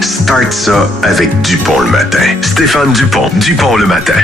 Start ça avec Dupont le matin. Stéphane Dupont, Dupont le matin.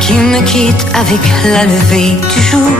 qui me quitte avec la levée du jour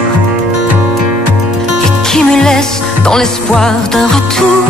et qui me laisse dans l'espoir d'un retour?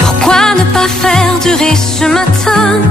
Pourquoi ne pas faire durer ce matin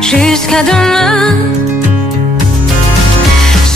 jusqu'à demain?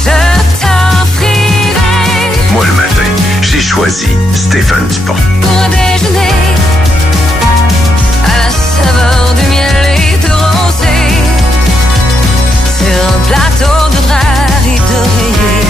Je t'offrirai Moi le matin, j'ai choisi Stéphane Dupont. Un plateau de drap et d'oreiller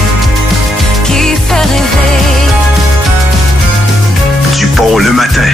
qui fait rêver. Dupont le matin.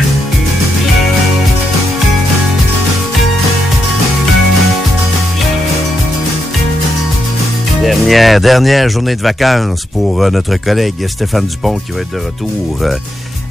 Dernière, dernière journée de vacances pour euh, notre collègue Stéphane Dupont qui va être de retour euh,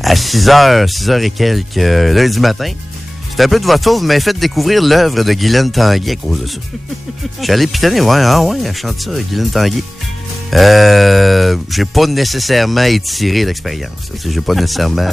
à 6 h, 6 h et quelques euh, lundi matin. C'est un peu de votre faute, vous m'avez fait découvrir l'œuvre de Guylaine Tanguy à cause de ça. Je suis allé pitonner, ouais, ah ouais, elle chante ça, Guylaine Tanguy. Euh, j'ai pas nécessairement étiré l'expérience. J'ai pas nécessairement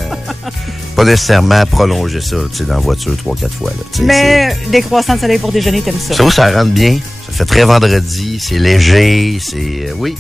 pas nécessairement prolongé ça dans la voiture trois, quatre fois. Là, Mais des croissants de soleil pour déjeuner, t'aimes ça. ça, ça rentre bien. Ça fait très vendredi. C'est léger. C'est. euh, oui.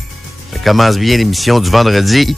Ça commence bien l'émission du vendredi.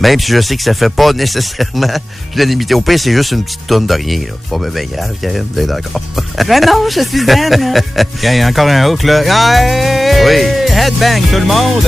Même si je sais que ça fait pas nécessairement l'unanimité. Au pire, c'est juste une petite tonne de rien. Là. Pas bien grave, Karen. Vous êtes d'accord? Ben non, je suis zen. Il y a encore un hook, là. Hey! Oui. Headbang, tout le monde!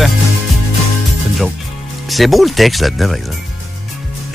C'est une joke. c'est beau le texte là-dedans, par exemple.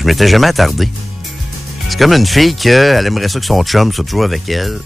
Je m'étais jamais attardé. C'est comme une fille qu'elle aimerait ça que son chum soit toujours avec elle.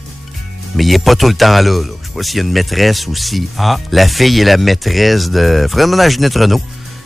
Mais il est pas tout le temps là. là. Je sais pas s'il y a une maîtresse ou si Ah. la fille est la maîtresse de. Faudrait demander à Ginette Renault.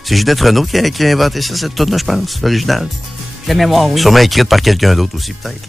C'est Ginette Renault qui a, qui a inventé ça, cette tune là je pense, l'original. La mémoire, oui. Sûrement écrite par quelqu'un d'autre aussi, peut-être.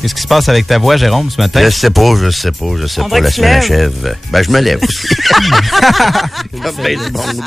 Qu'est-ce qui se passe avec ta voix, Jérôme, ce matin? Je sais pas, je sais pas, je sais On pas. La semaine achève. Ben, je me lève aussi. Comme ben du monde.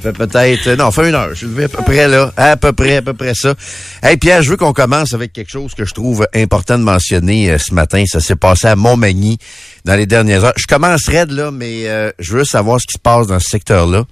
Fait peut-être, non, fait une heure. Je suis levé à peu près là. À peu près, à peu près ça. Hey, Pierre, je veux qu'on commence avec quelque chose que je trouve important de mentionner euh, ce matin. Ça s'est passé à Montmagny dans les dernières heures. Je commencerai de là, mais euh, je veux savoir ce qui se passe dans ce secteur-là.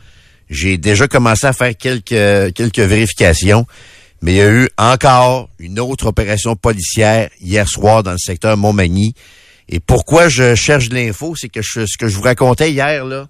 J'ai déjà commencé à faire quelques, quelques vérifications. Mais il y a eu encore une autre opération policière hier soir dans le secteur Montmagny. Et pourquoi je cherche l'info, c'est que je- ce que je vous racontais hier, là,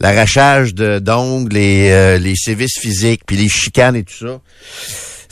l'arrachage d'ongles, les, euh, les sévices physiques, puis les chicanes et tout ça,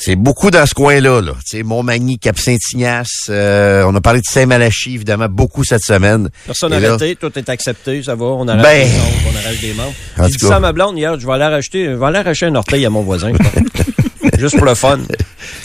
c'est beaucoup dans ce coin-là. Là. Tu sais, Montmagny, Cap-Saint-Ignace, euh, on a parlé de Saint-Malachie, évidemment, beaucoup cette semaine. Personne là- arrêté, tout est accepté, ça va, on arrache Ben. des membres, on arrache des membres. J'ai dit ça à ma blonde hier, je vais aller arracher, je vais aller arracher un orteil à mon voisin. Juste pour le fun.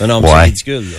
Non, non, Ouais. c'est ridicule. là.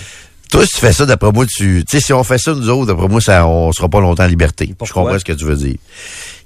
Toi, si tu fais ça, d'après moi, tu. Tu sais, si on fait ça, nous autres, d'après moi, ça, on sera pas longtemps en liberté. Je comprends ce que tu veux dire.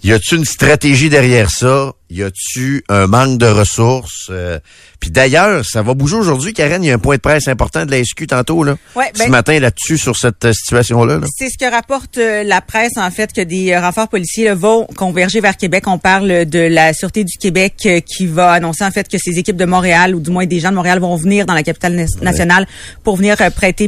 Y a-tu une stratégie derrière ça? Y a-tu un manque de ressources? Euh, Puis d'ailleurs, ça va bouger aujourd'hui, Karen. Il y a un point de presse important de la SQ tantôt, là. Ouais, ben- Ce matin, là-dessus, sur cette euh, situation-là. là. C'est ce que rapporte euh, la presse, en fait, que des euh, renforts policiers là, vont converger vers Québec. On parle de la Sûreté du Québec qui va annoncer, en fait, que ces équipes de Montréal, ou du moins des gens de Montréal, vont venir dans la capitale na- nationale pour venir prêter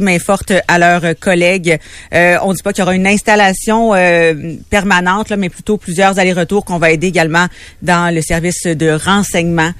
main forte à leurs collègues. Euh, on dit pas qu'il y aura une installation euh, permanente, là, mais plutôt plusieurs allers-retours qu'on va aider également dans le service de renseignement.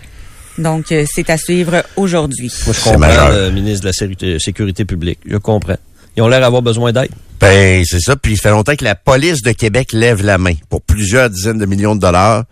Donc, euh, c'est à suivre aujourd'hui. Moi, je comprends le ministre de la Sécurité, Sécurité publique. Je comprends. Ils ont l'air d'avoir besoin d'aide. Ben, c'est ça. Puis il fait longtemps que la police de Québec lève la main pour plusieurs dizaines de millions de dollars.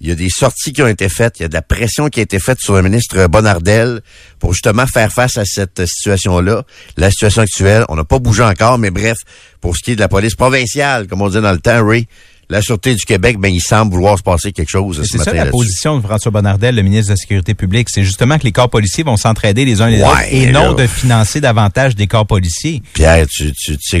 Il y a des sorties qui ont été faites, il y a de la pression qui a été faite sur le ministre Bonardel pour justement faire face à cette situation-là. La situation actuelle, on n'a pas bougé encore, mais bref, pour ce qui est de la police provinciale, comme on disait dans le temps, Ray, la Sûreté du Québec, ben, il semble vouloir se passer quelque chose C'est ce ça la position de François Bonnardel, le ministre de la Sécurité publique. C'est justement que les corps policiers vont s'entraider les uns les Ouais, autres et non là- de financer davantage des corps policiers. Pierre, tu, tu, tu sais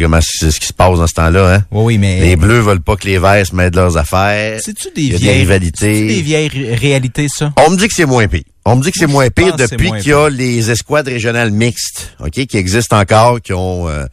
comment c'est ce qui se passe dans ce temps-là, hein? Oui, oui, mais... Les Bleus veulent pas que les Verts se de leurs affaires. C'est-tu des vieilles... des rivalités. C'est-tu des vieilles ré- réalités, ça? On me dit que c'est moins pire. On me dit que c'est moins pire depuis qu'il y a les escouades régionales mixtes, OK, qui existent encore, qui ont euh,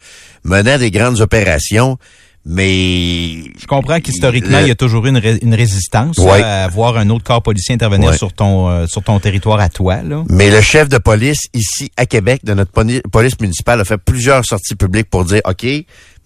mené à des grandes opérations, mais... Je comprends qu'historiquement, Le- il y a toujours eu une, ré- une résistance Ouais. là, à voir un autre corps policier intervenir Ouais. sur ton euh, sur ton territoire à toi. Là. Mais le chef de police ici à Québec, de notre poli- police municipale, a fait plusieurs sorties publiques pour dire, OK,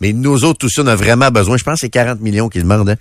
mais nous autres, tout ça, on a vraiment besoin. Je pense que c'est 40 millions qu'ils demandent hein,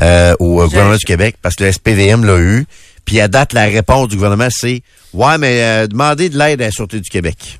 euh, au gouvernement du Québec parce que le SPVM l'a eu. Puis à date, la réponse du gouvernement, c'est, ouais, mais euh, demandez de l'aide à la Sûreté du Québec.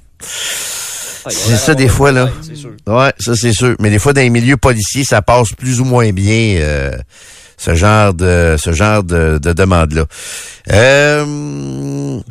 C'est ça des fois, là. Ouais, ça c'est sûr. Mais des fois, dans les milieux policiers, ça passe plus ou moins bien euh, ce genre de ce genre de, de demande-là. Euh,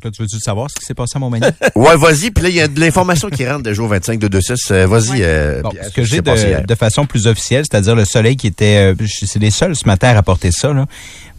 Là, tu veux-tu savoir ce qui s'est passé à Montmagny? ouais, vas-y. Puis là, il y a de l'information qui rentre de jour 25 de 26. Euh, vas-y. euh, Bon, ce que qui j'ai de façon plus officielle, c'est-à-dire le soleil qui était, euh, c'est les seuls ce matin à rapporter ça. Là.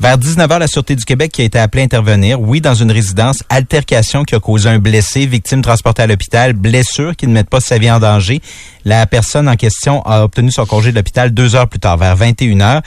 Vers 19h, la Sûreté du Québec qui a été appelée à intervenir, oui, dans une résidence, altercation qui a causé un blessé, victime transportée à l'hôpital, blessure qui ne met pas sa vie en danger. La personne en question a obtenu son congé de l'hôpital deux heures plus tard, vers 21h.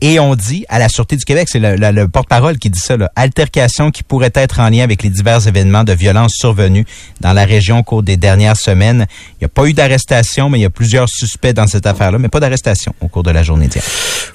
Et on dit à la Sûreté du Québec, c'est le, le- le porte-parole qui dit ça, là, altercation qui pourrait être en lien avec les divers événements de violence survenus dans la région au cours des dernières semaines. Il n'y a pas eu d'arrestation, mais il y a plusieurs suspects dans cette affaire-là, mais pas d'arrestation au cours de la journée d'hier.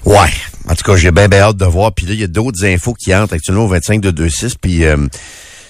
Ouais. En tout cas, j'ai bien, bien hâte de voir. Puis là, il y a d'autres infos qui entrent actuellement au 25 de 26. Puis euh,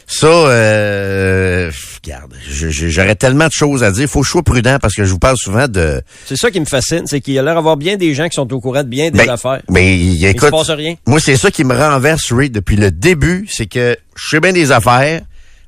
ça, euh, regarde, j'aurais tellement de choses à dire. Faut que je sois prudent parce que je vous parle souvent de... C'est ça qui me fascine, c'est qu'il y a l'air d'avoir bien des gens qui sont au courant de bien des Ben, affaires. Mais Il se écoute, passe rien. moi, c'est ça qui me renverse, Ray, depuis le début. C'est que je sais bien des affaires.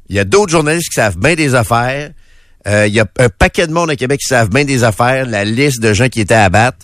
Il y a d'autres journalistes qui savent bien des affaires. Euh, il y a un paquet de monde à Québec qui savent bien des affaires. La liste de gens qui étaient à battre.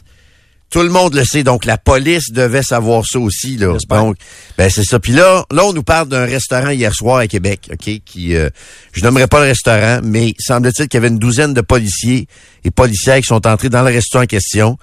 Tout le monde le sait, donc la police devait savoir ça aussi. Là. Donc, ben c'est ça. Puis là, là, on nous parle d'un restaurant hier soir à Québec, ok, qui, euh, je nommerai pas le restaurant, mais semble-t-il qu'il y avait une douzaine de policiers et policières qui sont entrés dans le restaurant en question,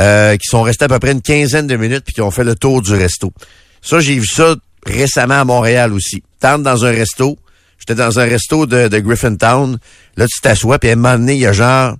euh, qui sont restés à peu près une quinzaine de minutes puis qui ont fait le tour du resto. Ça, j'ai vu ça récemment à Montréal aussi. T'entres dans un resto, j'étais dans un resto de, de Griffintown, là tu t'assois puis à un moment donné, il y a genre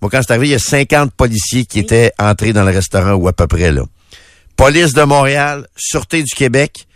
moi, quand c'est arrivé, il y a 50 policiers qui étaient entrés dans le restaurant ou à peu près là. Police de Montréal, Sûreté du Québec,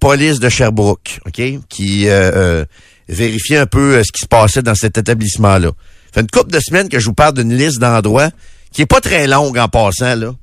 police de Sherbrooke, OK, qui euh, euh, vérifiait un peu euh, ce qui se passait dans cet établissement-là. Ça fait une couple de semaines que je vous parle d'une liste d'endroits qui est pas très longue en passant, là.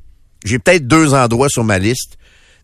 J'ai peut-être deux endroits sur ma liste.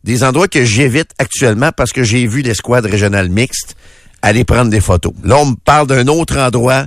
Des endroits que j'évite actuellement parce que j'ai vu l'escouade régionale mixte aller prendre des photos. Là, on me parle d'un autre endroit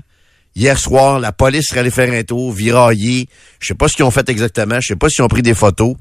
Hier soir, la police serait allée faire un tour, virailler. Je sais pas ce qu'ils ont fait exactement. Je sais pas s'ils ont pris des photos.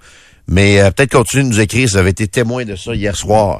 Mais euh, peut-être continuer de nous écrire. Ça avait été témoin de ça hier soir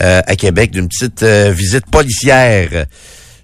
euh, à Québec, d'une petite euh, visite policière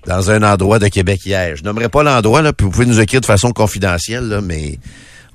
dans un endroit de Québec hier. Je nommerai pas l'endroit, là, puis vous pouvez nous écrire de façon confidentielle, là, mais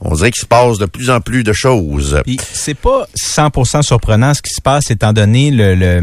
on dirait qu'il se passe de plus en plus de choses. C'est pas 100% surprenant ce qui se passe étant donné le, le,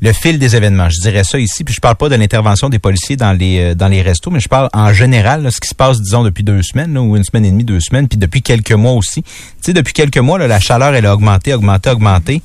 le fil des événements. Je dirais ça ici, puis je parle pas de l'intervention des policiers dans les euh, dans les restos, mais je parle en général là, ce qui se passe disons depuis deux semaines là, ou une semaine et demie, deux semaines, puis depuis quelques mois aussi. Tu sais depuis quelques mois là, la chaleur elle a augmenté, augmenté, augmenté.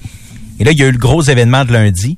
Et là il y a eu le gros événement de lundi.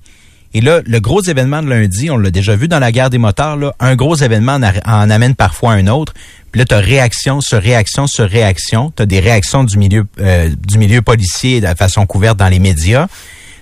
Et là, le gros événement de lundi, on l'a déjà vu dans la guerre des moteurs, là, un gros événement en amène parfois un autre. Puis là, tu as réaction sur réaction sur réaction. Tu as des réactions du milieu euh, du milieu policier de façon couverte dans les médias.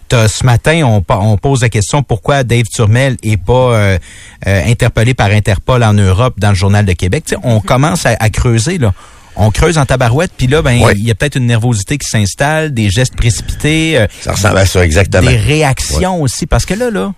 T'as- ce matin, on, on pose la question pourquoi Dave Turmel est pas euh, euh, interpellé par Interpol en Europe dans le Journal de Québec? Tu sais, on commence à, à creuser, là. On creuse en tabarouette, puis là, ben, il Ouais. y a peut-être une nervosité qui s'installe, des gestes précipités. euh, Ça ressemble à ça, exactement. des réactions aussi. Parce que là, là,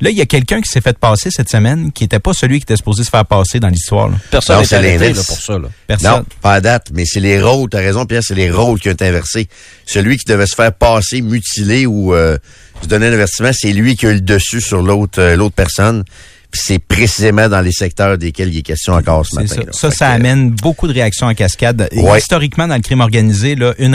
là, il y a quelqu'un qui s'est fait passer cette semaine qui n'était pas celui qui était supposé se faire passer dans l'histoire. Personne Non, n'est arrêté là, pour ça. Là. Personne. Non, pas à date, mais c'est les rôles, t'as raison, Pierre, c'est les rôles qui ont été inversés. Celui qui devait se faire passer, mutiler ou euh, se donner un avertissement, c'est lui qui a eu le dessus sur l'autre euh, l'autre personne. Puis c'est précisément dans les secteurs desquels il est question encore ce matin. ça, là. ça, amène beaucoup de réactions en cascade. Ouais. Historiquement, dans le crime organisé, là, une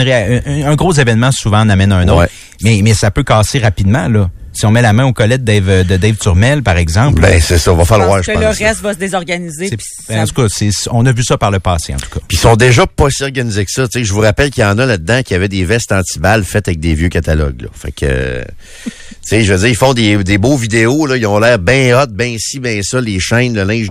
un, un gros événement souvent en amène un autre. Ouais. Mais, mais ça peut casser rapidement. Là. Si on met la main au collet de Dave, de Dave Turmel, par exemple, Ben, c'est ça, va Je falloir, pense je que pense. le reste va se désorganiser. ben, ça- en tout cas, c'est- on a vu ça par le passé, en tout cas. Puis ils sont déjà pas si organisés que ça. Tu sais, je vous rappelle qu'il y en a là-dedans qui avaient des vestes anti-balles faites avec des vieux catalogues. Là. Fait que, euh, tu sais, je veux dire, ils font des, des beaux vidéos. Là, ils ont l'air bien hot, bien ci, bien ça, les chaînes, le linge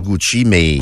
Gucci, mais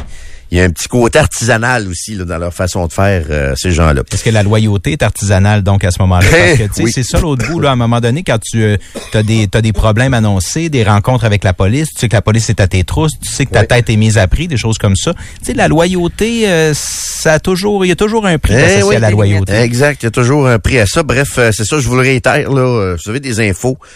il y a un petit côté artisanal aussi là, dans leur façon de faire, euh, ces gens-là. Est-ce que la loyauté est artisanale, donc, à ce moment-là? Parce que, tu sais, Oui. c'est ça l'autre bout, là, à un moment donné, quand tu as des, t'as des problèmes annoncés, des rencontres avec la police, tu sais que la police est à tes trousses, tu sais que ta Oui. tête est mise à prix, des choses comme ça. Tu sais, la loyauté, euh, ça a toujours, il y a toujours un prix Eh associé oui, à la loyauté. Exact, il y a toujours un prix à ça. Bref, euh, c'est ça, je vous le réitère, là, euh, vous avez des infos.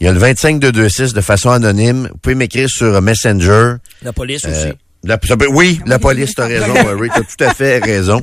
Il y a le 25226 de façon anonyme. Vous pouvez m'écrire sur Messenger. La police Euh, aussi. La- ça peut- oui, la police, t'as raison, Ray, t'as tout à fait raison.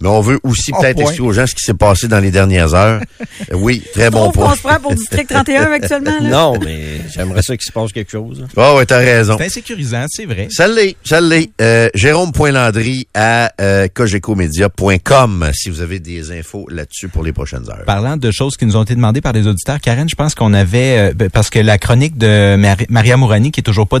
Mais on veut aussi Bon peut-être expliquer aux gens ce qui s'est passé dans les dernières heures. Oui, très bon point. se prend pour District 31 actuellement. Là? Non, mais j'aimerais ça qu'il se passe quelque chose. Oh, ouais, t'as raison. C'est insécurisant, c'est vrai. Ça l'est, ça l'est. Euh, Jérôme.landry à euh, cogecomedia.com si vous avez des infos là-dessus pour les prochaines heures. Parlant de choses qui nous ont été demandées par les auditeurs, Karen, je pense qu'on avait, euh, ben, parce que la chronique de Mari- Maria Mourani, qui est toujours pas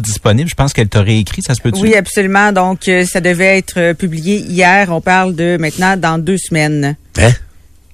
disponible, je pense qu'elle t'a réécrit, ça se peut-tu? Oui, absolument. Donc, euh, ça devait être euh, publié hier. On parle de maintenant dans deux semaines. Hein?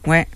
Ouais.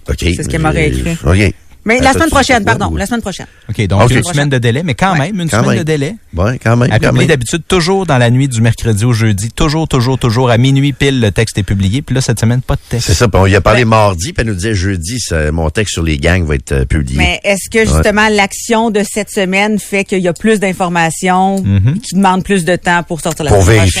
OK. C'est ce qu'elle m'a réécrit. OK. Mais la semaine prochaine, oui, pardon. oui. La semaine prochaine. OK, donc une semaine de délai, mais quand Ouais. même, une Quand semaine même. de délai. Ouais, quand même. Quand même. d'habitude toujours dans la nuit du mercredi au jeudi. Toujours, toujours, toujours. À minuit pile, le texte est publié. Puis là, cette semaine, pas de texte. C'est ça. Puis on y a parlé mardi, puis elle nous disait jeudi, ça- mon texte sur les gangs va être euh, publié. Mais est-ce que justement l'action de cette semaine fait qu'il y a plus d'informations Mhm. qui demandent plus de temps pour sortir la pour semaine vérifier.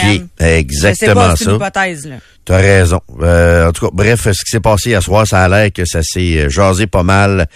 prochaine? Exactement Je sais pas, c'est une hypothèse. Là. T'as raison. Euh, en tout cas, bref, ce qui s'est passé hier soir, ça a l'air que ça s'est euh, jasé pas mal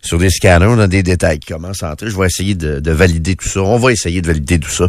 sur des scanners. On a des détails qui commencent à entrer. Je vais essayer de, de valider tout ça. On va essayer de valider tout ça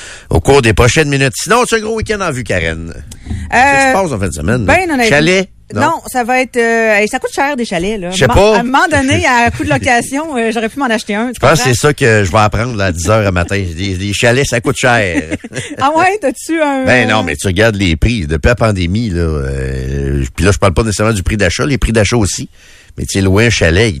au cours des prochaines minutes. Sinon, c'est un gros week-end en vue, Karen. Qu'est-ce qui se passe en fin de semaine? ben. Chalet? Non. ça va être. euh, ça coûte cher des chalets là. Je sais À un pas. moment- À un moment donné, à coup de location, euh, j'aurais pu m'en acheter un. Je pense que c'est ça que je vais apprendre là, à 10 heures à matin. Les, les chalets, ça coûte cher. Ah ouais, t'as-tu un. Ben non, mais tu regardes les prix. Depuis la pandémie, là, euh, puis là, je parle pas nécessairement du prix d'achat, les prix d'achat aussi. Mais tu sais, louer un chalet, ils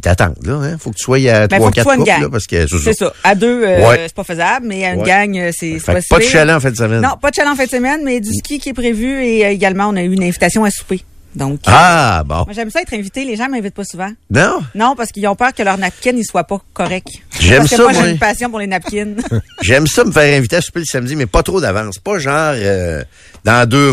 t'attendent, là. Hein? Faut que tu sois à Ben, 3 faut que tu 4 sois une couples, là, parce que c'est ça. À deux, euh, Ouais. c'est pas faisable, mais à une Ouais. gang, euh, c'est Fait pas de chalet en fin de semaine. Non, pas de chalet en fin de semaine, mais du ski qui est prévu et euh, également, on a eu une invitation à souper. Donc, euh, Ah, bon. moi, j'aime ça être invité. Les gens m'invitent pas souvent. Non? Non, parce qu'ils ont peur que leur napkin ne soit pas correct. J'aime parce que ça, moi, j'ai une passion pour les napkins. J'aime ça me faire inviter à souper le samedi, mais pas trop d'avance. Pas genre euh, dans deux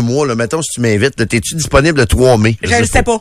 mois. Là, mettons, si tu m'invites, là, t'es-tu disponible le 3 mai? je le sais pas.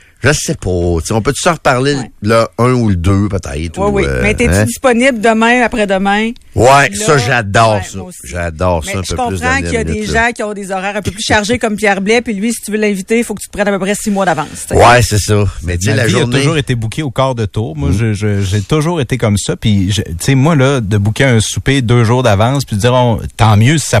Je sais pas. Tu sais, on peut-tu s'en reparler Ouais. le 1 ou le 2, peut-être? Oui, ou, oui. euh, Mais t'es-tu hein? disponible demain, après-demain? Ouais, Là, ça, j'adore ouais, ça. J'adore ça Mais un je peu plus comprends dans qu'il y a des là. gens qui ont des horaires un peu plus chargés comme Pierre Blais, puis lui, si tu veux l'inviter, il faut que tu te prennes à peu près six mois d'avance. Ouais, c'est ça. Mais tu sais, Ma la vie journée. a toujours été bookée au quart de tour. Moi, je- je- j'ai toujours été comme ça. Puis, je- tu sais, moi, là, de booker un souper deux jours d'avance, puis de dire, on- tant mieux si ça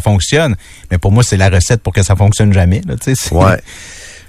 fonctionne. Mais pour moi, c'est la recette pour que ça fonctionne jamais. Là, tu sais, c'est- Ouais.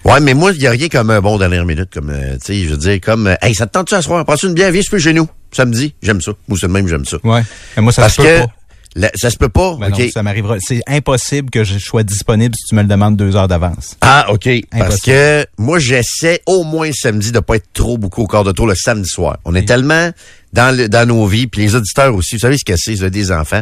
Ouais, mais moi, il n'y a rien comme un bon dernière minute, comme, euh, tu sais, je veux dire, comme, euh, hey, ça te tente-tu à soir? Passe une bière, viens souper chez nous, samedi. J'aime ça. Moi, c'est même, j'aime ça. Ouais. Mais moi, ça Parce se peut que, pas. la- ça se peut pas, Ben non, ça m'arrivera. C'est impossible que je sois disponible si tu me le demandes deux heures d'avance. Ah, OK. Parce Impossible. que moi, j'essaie au moins samedi de pas être trop beaucoup au quart de tour le samedi soir. On est Oui. tellement dans, le, dans nos vies, puis les auditeurs aussi, vous savez ce que c'est, vous des enfants,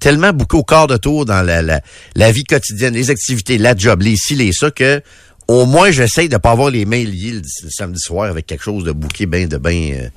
tellement beaucoup au quart de tour dans la, la, la vie quotidienne, les activités, la job, les ci, les ça, que au moins j'essaie de pas avoir les mains liées le, le samedi soir avec quelque chose de bouquet bien de bien euh,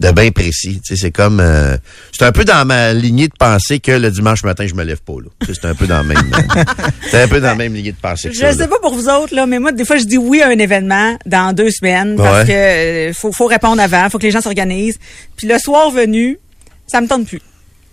de bien précis. Tu sais, c'est comme euh, c'est un peu dans ma lignée de pensée que le dimanche matin je me lève pas là. Tu sais, C'est un peu dans le même euh, c'est un peu dans la même lignée de pensée que Je ça. sais là. pas pour vous autres, là, mais moi, des fois, je dis oui à un événement dans deux semaines parce Ouais. que faut, faut répondre avant, faut que les gens s'organisent. Puis le soir venu, ça me tente plus.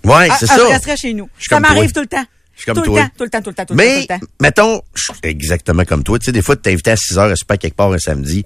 Ouais, Ah, c'est ah, ça. Je resterai chez nous. Je Ça m'arrive tout le temps. Je suis comme tout toi. le temps, tout le temps, tout le temps, tout le Mais, temps, tout le temps. mettons, je suis exactement comme toi. Tu sais, des fois, tu t'es invité à 6 heures à super quelque part un samedi.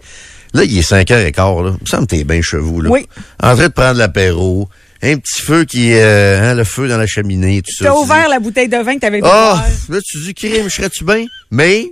Là, il est 5 h 15 là. Il me semble que t'es bien chevaux, là. Oui. En train de prendre l'apéro. Un petit feu qui est, euh, hein, le feu dans la cheminée, tout ça. T'as ouvert dis, la bouteille de vin que t'avais Ah, boire. là, tu dis, crime, serais-tu bien? Mais,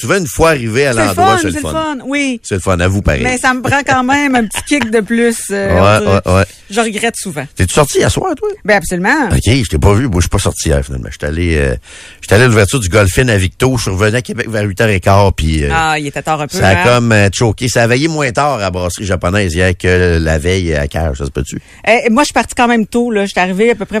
souvent, une fois arrivé à C'est le l'endroit, fun, c'est le fun. oui. C'est le fun, à vous, pareil. Mais ça me prend quand même un petit kick de plus. euh, ouais, ouais, ouais. Je regrette souvent. T'es-tu sorti hier soir, toi? Ben absolument. OK, je t'ai pas vu. Moi, je suis pas sorti hier, finalement. J'étais allé, euh, j'étais allé à l'ouverture du Golfin à Victo. Je suis revenu à Québec vers 8h15, puis euh, Ah, il était tard un peu. ça a hein? comme euh, choqué. Ça a veillé moins tard à la brasserie japonaise hier que la veille à Cage, ça se peut-tu? Eh, moi, je suis partie quand même tôt. Là. Je suis arrivée à peu près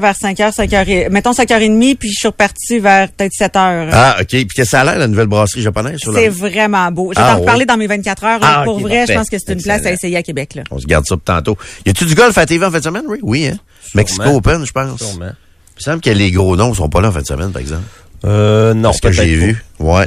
vers 5h, 5h, et- mettons 5h30, puis je suis repartie vers peut-être 7h. Ah, OK. Puis qu'est-ce que ça a l'air, la nouvelle brasserie japonaise? Sur la- C'est vraiment beau. Je vais Ah, t'en reparler ouais. dans mes 24 heures. Ah, pour vrai, parfait. je pense que c'est une place à essayer à Québec. Là. On se garde ça pour tantôt. Y a-tu du golf à TV en fin de semaine, oui? Oui, hein? Mexico Open, je pense. Sûrement. Il me semble que les gros noms sont pas là en fin de semaine, par exemple. Euh, non, Dans ce que j'ai pas. vu? Ouais.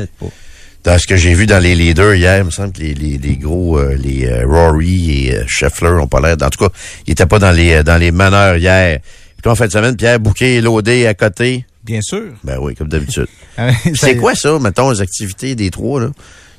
Dans ce que j'ai vu dans les leaders hier, il me semble que les, les, les gros, euh, les euh, Rory et euh, Scheffler ont pas l'air. En tout cas, ils étaient pas dans les euh, dans les meneurs hier. Puis toi, en fin de semaine, Pierre Bouquet et Laudé à côté. Bien sûr. Ben oui, comme d'habitude. Euh, c'est quoi ça, mettons, les activités des trois, là?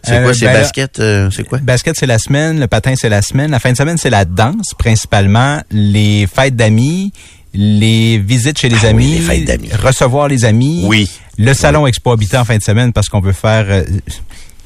C'est Euh, quoi, ces ben baskets? euh, c'est quoi? Basket, c'est la semaine. Le patin, c'est la semaine. La fin de semaine, c'est la danse, principalement. Les fêtes d'amis, les visites chez les Ah oui, amis. les fêtes d'amis. Recevoir les amis. Oui. Le salon Expo Habitat en fin de semaine parce qu'on veut faire... euh, il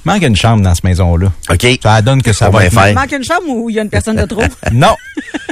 manque une chambre dans cette maison-là. OK. Ça donne que ça On va va être... faire. Il manque une chambre ou il y a une personne de trop? Non.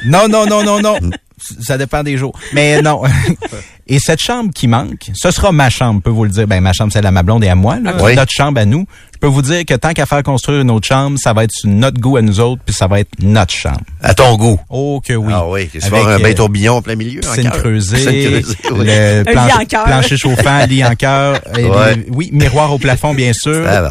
Non, non, non, non, non. Ça dépend des jours. Mais non. Et cette chambre qui manque, ce sera ma chambre, je peux vous le dire. Ben, ma chambre, celle à ma blonde et à moi. là. Oui. Notre chambre à nous. Je peux vous dire que tant qu'à faire construire une autre chambre, ça va être sur notre goût à nous autres, puis ça va être notre chambre. À ton goût. Oh que oui. Ah oui, c'est un euh, bain tourbillon en plein milieu. Piscine creusée, Piscine creusée, oui. le Un lit en cœur. plancher chauffant, lit en cœur. Ouais. oui, miroir au plafond, bien sûr. Un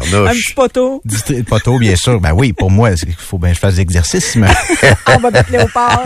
petit poteau. Poteau, bien sûr. Ben oui, pour moi, il faut bien que je fasse l'exercice. mais- On va mettre Léopard.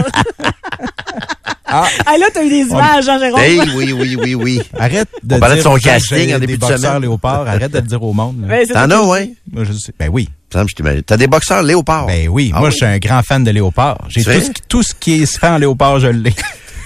Ah. Ah, là, t'as eu des images, hein, Jérôme? Hey, oui, oui, oui, oui. Arrête de On parlait dire de son casting en des début de boxeurs semaine. léopard. Arrête de le dire au monde. Ben, c'est T'en ça as? Moi, je sais. Ben oui. T'as des boxeurs léopard. Ben oui. Ah Moi, je suis un grand fan de léopard. J'ai C'est tout, ce qui- tout ce qui se fait en léopard, je l'ai.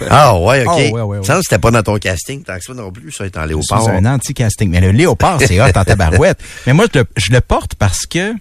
Ah, ouais, OK. Ah, ouais, ouais, ouais. que c'était pas dans ton casting, tant que ça non plus, ça, être en léopard. suis un anti-casting. Mais le léopard, c'est hot en tabarouette. Mais moi, je le, je le porte parce que...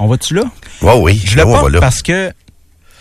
On va-tu là? Ouais, oui. Je le Ben, porte là. parce que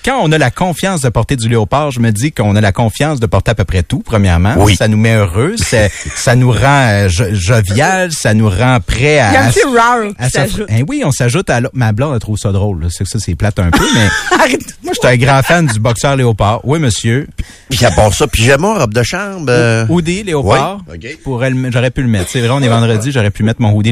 quand on a la confiance de porter du léopard, je me dis qu'on a la confiance de porter à peu près tout, premièrement. Oui. Ça nous met heureux, ça, ça nous rend euh, jo- jovial, ça nous rend prêt à... Il y a un à- petit rare à s'ajoute. Hein, oui, on s'ajoute à l'autre. Ma blonde, elle trouve ça drôle. là. C'est que ça, c'est plate un peu, mais Arrête. moi, je suis un grand fan du boxeur léopard. Oui, monsieur. Puis à part ça, pyjama, robe de chambre. euh, Hoodie léopard. Oui, ok. Pourrait le- J'aurais pu le mettre. C'est vrai, on est vendredi, j'aurais pu mettre mon hoodie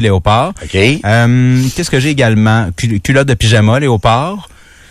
léopard. OK. Euh, Qu'est-ce que j'ai également? Cul- Culotte de pyjama léopard.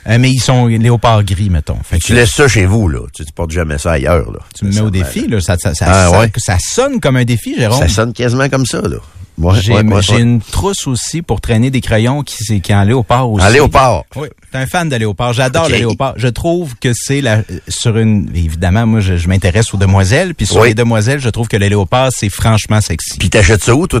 Euh, mais ils sont léopard gris, mettons. Fait Tu que- laisses ça chez vous, là. Tu, tu portes jamais ça ailleurs, là. Tu me mets au défi, là. Ça, ça, ça, Ah, sonne, ouais. ça sonne comme un défi, Jérôme. Ça sonne quasiment comme ça, là. Ouais, J'ai ouais, une trousse aussi pour traîner des crayons qui, c'est- qui est en léopard aussi. En léopard. Oui, t'es un fan de léopard. J'adore Ok. le léopard. Je trouve que c'est la sur une évidemment moi je, je m'intéresse aux demoiselles puis sur Oui. les demoiselles je trouve que le léopard c'est franchement sexy. Puis t'achètes ça où, toi,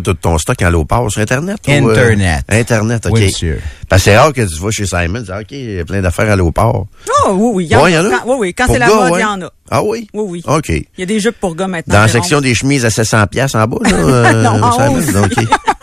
tout ton stock en léopard? Sur Internet? ou, euh, Internet. Internet, OK. Oui, monsieur. Parce que c'est rare que tu vas chez Simon, tu dis, OK, il y a plein d'affaires en léopard. Oh, oui, oui. Il y en Ouais, y en a? Quand- oui, oui. Quand c'est la mode, il ouais. y en a. Ah oui? Oui, oui. OK. Il y a des jupes pour gars maintenant. Dans la section des chemises à 700 pièces en bas, là, euh, Non, en haut.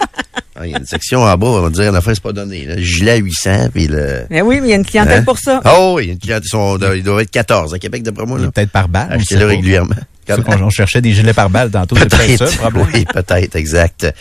Il y a une section en bas, on va dire, en affaire, c'est pas donné. Là. Gilet à 800, puis le... Mais oui, mais il y a une clientèle Hein? pour ça. Oh oui, il y a une cliente, ils, sont, ils doivent être 14 à Québec, d'après moi. Peut-être par balle. on Achetez-le régulièrement. C'est qu'on- on cherchait des gilets par balle tantôt, c'est peut-être ça le problème. Oui, peut-être, exact.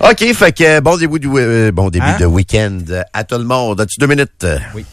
OK, fait que bon début, du, euh, bon début Hein? de week-end à tout le monde. As-tu deux minutes? Oui.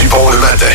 Du bon le matin.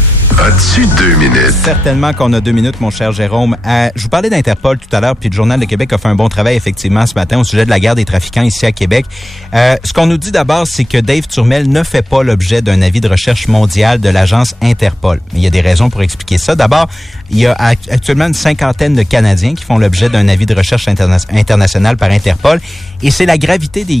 As-tu deux minutes? Certainement qu'on a deux minutes, mon cher Jérôme. Euh, je vous parlais d'Interpol tout à l'heure, puis le Journal de Québec a fait un bon travail, effectivement, ce matin, au sujet de la guerre des trafiquants ici à Québec. Euh, ce qu'on nous dit d'abord, c'est que Dave Turmel ne fait pas l'objet d'un avis de recherche mondial de l'agence Interpol. Il y a des raisons pour expliquer ça. D'abord, il y a act- actuellement une cinquantaine de Canadiens qui font l'objet d'un avis de recherche interna- international par Interpol, et c'est la gravité des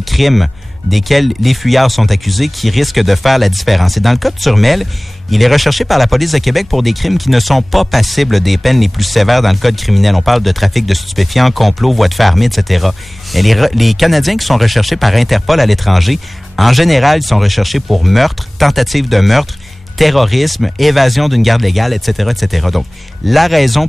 crimes desquels les fuyards sont accusés qui risquent de faire la différence. Et dans le cas de Turmel, il est recherché par la police de Québec pour des crimes qui ne sont pas passibles des peines les plus sévères dans le code criminel. On parle de trafic de stupéfiants, complot, voie de fait armée, etc. Et les, les Canadiens qui sont recherchés par Interpol à l'étranger, en général, ils sont recherchés pour meurtre, tentative de meurtre, terrorisme, évasion d'une garde légale, etc., etc. Donc, la raison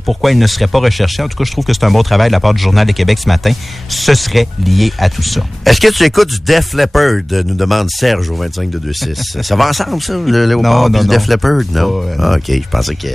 pourquoi il ne serait pas recherché, en tout cas, je trouve que c'est un bon travail de la part du Journal de Québec ce matin, ce serait lié à tout ça. Est-ce que tu écoutes du Def Leppard, nous demande Serge au 25 de 26. ça va ensemble, ça, le léopard Non, non, le non. Def Leppard? Non? Euh, Ah, OK, je pensais que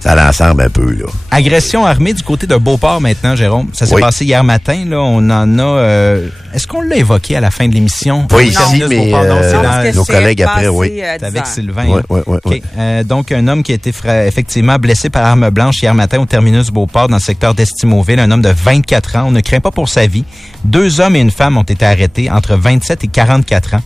ça allait ensemble un peu, là. Agression armée du côté de Beauport maintenant, Jérôme. Ça s'est Oui. passé hier matin. Là, on en a. euh, Est-ce qu'on l'a évoqué à la fin de l'émission? Pas Au ici, mais? Non, euh, Non, dans- nos collègues après, oui. euh, c'est avec 10 heures. Sylvain. OK. ouais. Euh, donc, un homme qui a été fra- effectivement blessé par arme blanche hier matin au terminus Beauport dans le secteur d'Estimauville, un homme de 24 ans. On ne craint pas pour sa vie. Deux hommes et une femme ont été arrêtés entre 27 et 44 ans.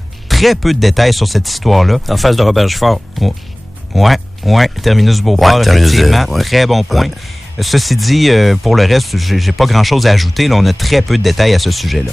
Très peu de détails sur cette histoire-là. En face de Robert Gifford. Ouais, ouais, terminus Beauport, Ouais, terminus, effectivement. euh, ouais. Très bon point. Ouais. Ceci dit, euh, pour le reste, j'ai j'ai pas grand-chose à ajouter. Là, on a très peu de détails à ce sujet-là.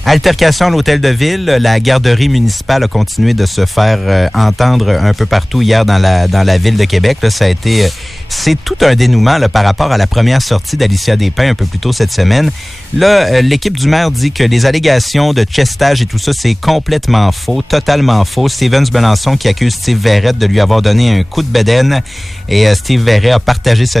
Altercation à l'hôtel de ville, la garderie municipale a continué de se faire euh, entendre un peu partout hier dans la dans la ville de Québec. Là, ça a été, euh, c'est tout un dénouement là, par rapport à la première sortie d'Alicia Despins un peu plus tôt cette semaine. Là, euh, l'équipe du maire dit que les allégations de chestage et tout ça, c'est complètement faux, totalement faux. Stevens Belançon qui accuse Steve Verrette de lui avoir donné un coup de bedaine et euh, Steve Verrette a partagé sa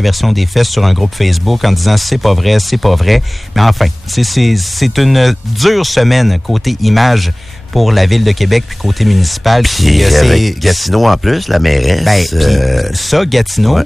version des faits sur un groupe Facebook en disant c'est pas vrai, c'est pas vrai. Mais enfin, c'est c'est c'est une dure semaine côté image pour la ville de Québec puis côté municipal. Puis avec Gatineau en plus, la mairesse. ben, euh, ça, Gatineau, ouais.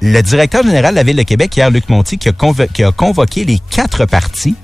le directeur général de la Ville de Québec, hier, Luc Monti, qui a, convo- qui a convoqué les quatre partis,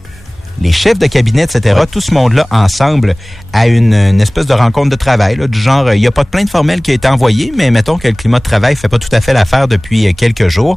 les chefs de cabinet, etc., tout ce monde-là ensemble à une, une espèce de rencontre de travail, là, du genre, euh, il n'y a pas de plainte formelle qui a été envoyée, mais mettons que le climat de travail fait pas tout à fait l'affaire depuis euh, quelques jours.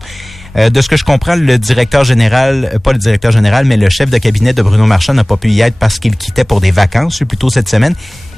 Euh, de ce que je comprends, le directeur général, euh, pas le directeur général, mais le chef de cabinet de Bruno Marchand n'a pas pu y être parce qu'il quittait pour des vacances, plutôt cette semaine.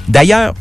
D'ailleurs,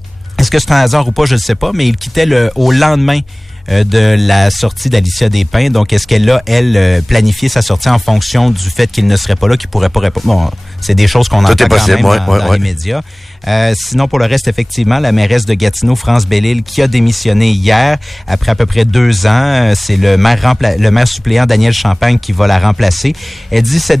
est-ce que c'est un hasard ou pas, je ne sais pas, mais il quittait le, au lendemain euh, de la sortie d'Alicia Despins. Donc, est-ce qu'elle a, elle, planifié sa sortie en fonction du fait qu'il ne serait pas là, qu'il pourrait pas répondre? Bon, c'est des choses qu'on entend est possible, quand même ouais, dans, ouais, dans ouais. les médias. Euh, sinon, pour le reste, effectivement, la mairesse de Gatineau, France Bellil, qui a démissionné hier, après à peu près deux ans, euh, c'est le maire, le maire suppléant Daniel Champagne qui va la remplacer. Elle dit, cette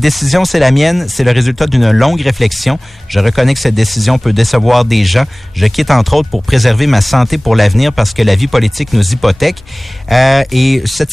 décision, c'est la mienne, c'est le résultat d'une longue réflexion. Je reconnais que cette décision peut décevoir des gens. Je quitte, entre autres, pour préserver ma santé pour l'avenir parce que la vie politique nous hypothèque. Euh, et c'est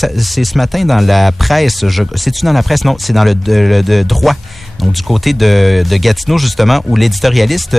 ce matin dans la presse, c'est-tu dans la presse? Non, c'est dans le, le- de droit. Donc, du côté de, de Gatineau, justement, où l'éditorialiste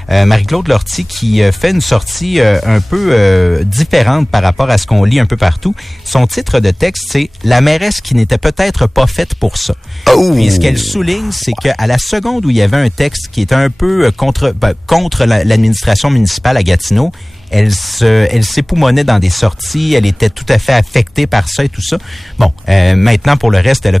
euh, Marie-Claude Lortie, qui euh, fait une sortie euh, un peu euh, différente par rapport à ce qu'on lit un peu partout. Son titre de texte, c'est « La mairesse qui n'était peut-être pas faite pour ça ». Oh! Puis ce qu'elle souligne, c'est qu'à la seconde où il y avait un texte qui était un peu euh, contre ben, contre la- l'administration municipale à Gatineau, elle se, elle s'époumonnait dans des sorties, elle était tout à fait affectée par ça et tout ça. Bon, euh, maintenant pour le reste, elle a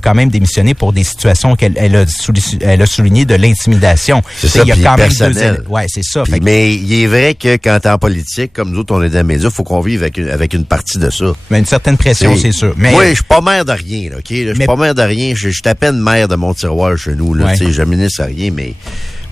quand même démissionné pour des situations qu'elle elle a, souli- elle a souligné de l'intimidation. C'est ça, il y a puis quand même personnel. deux. Ouais, c'est ça. Puis, Fait que- mais il est vrai que quand t'es en politique, comme nous autres, on est dans les médias, faut qu'on vive avec une, avec une partie de ça. mais une certaine pression, c'est sûr. Mais Moi, je suis pas maire de rien, là, OK? Je suis pas maire de rien. Je je suis à peine maire de mon tiroir chez nous, là. Ouais. Tu sais, j'administre rien, mais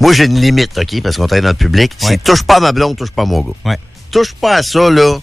moi, j'ai une limite, OK? Parce qu'on travaille dans le public. Ouais. C'est touche pas à ma blonde, touche pas à mon gars. ouais. Touche pas à ça, là.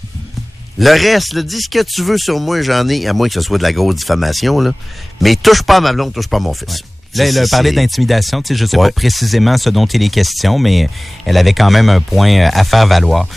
Le reste, là, dis ce que tu veux sur moi, j'en ai, à moins que ce soit de la grosse diffamation, là. Mais touche pas à ma blonde, touche pas à mon fils. Là, elle a parlé d'intimidation. Tu sais, je sais Ouais. pas précisément ce dont il est question, mais elle avait quand même un point euh, à faire valoir.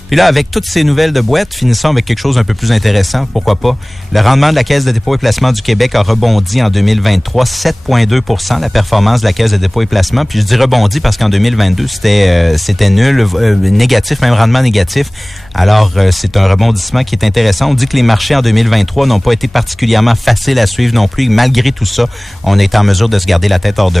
Puis là, avec toutes ces nouvelles de boîte, finissons avec quelque chose d'un peu plus intéressant. Pourquoi pas? Le rendement de la Caisse de dépôt et placement du Québec a rebondi en 2023, 7,2 la performance de la Caisse de dépôt et placement. Puis je dis rebondi parce qu'en 2022, c'était euh, c'était nul, euh, négatif, même rendement négatif. Alors, euh, c'est un rebondissement qui est intéressant. On dit que les marchés en 2023 n'ont pas été particulièrement faciles à suivre non plus. Malgré tout ça, on est en mesure de se garder la tête hors de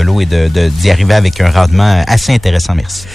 l'eau et de d'y arriver avec un rendement assez intéressant. Merci.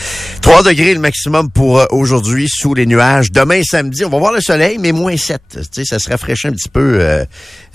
3 degrés le maximum pour euh, aujourd'hui sous les nuages. Demain samedi, on va voir le soleil, mais moins 7. Tu sais, ça se rafraîchit un petit peu euh,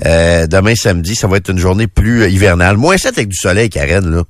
euh, demain samedi. Ça va être une journée plus euh, hivernale. Moins 7 avec du soleil, Karen, là.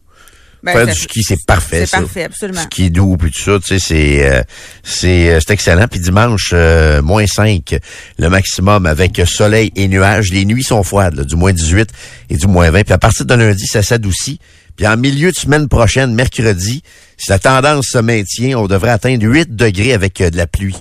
Ben, Faire du ski, c'est parfait, C'est parfait, absolument. Ski doux, puis tout ça, tu sais, c'est euh, c'est euh, c'est excellent. Puis dimanche, euh, moins 5, le maximum avec soleil et nuages. Les nuits sont froides, là, du moins 18 et du moins 20. Puis à partir de lundi, ça s'adoucit. Puis en milieu de semaine prochaine, mercredi, si la tendance se maintient, on devrait atteindre 8 degrés avec euh, de la pluie.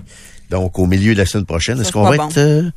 Donc, au milieu de la semaine prochaine, est-ce qu'on va bon. être... euh,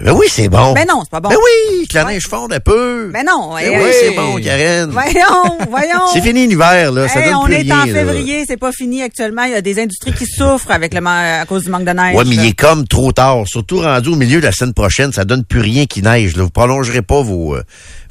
Ben oui, c'est bon. Ben non, c'est pas bon. Ben oui, que la neige fonde un peu. Ben non. Ben eh, oui, c'est bon, Karen. Voyons, voyons. C'est fini l'hiver, là. Ça Hey, donne on plus est rien, en février, c'est pas fini actuellement. Il y a des industries qui souffrent avec le à cause du manque de neige. Ouais, mais il est comme trop tard. Surtout rendu au milieu de la semaine prochaine, ça donne plus rien qui neige. Là. Vous prolongerez pas vos, euh,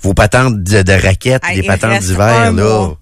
vos patentes de, de raquettes, Hey, les il patentes d'hiver, là. mois.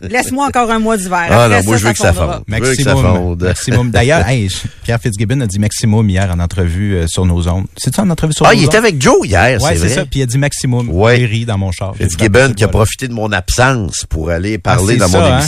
Laisse-moi encore un mois d'hiver. Ah Après non, moi, je veux que ça fonde. Je veux que ça Maximum. fonde. Maximum. D'ailleurs, hey, Pierre Fitzgibbon a dit maximum hier en entrevue euh, sur nos ondes. C'est ça en entrevue sur Ah, nos il ondes? était avec Joe hier, Ouais, c'est c'est vrai. ça. Puis il a dit maximum. Ouais. J'ai ri dans mon char. Fitzgibbon qui a profité de mon absence pour aller parler Ah, c'est dans mon hein?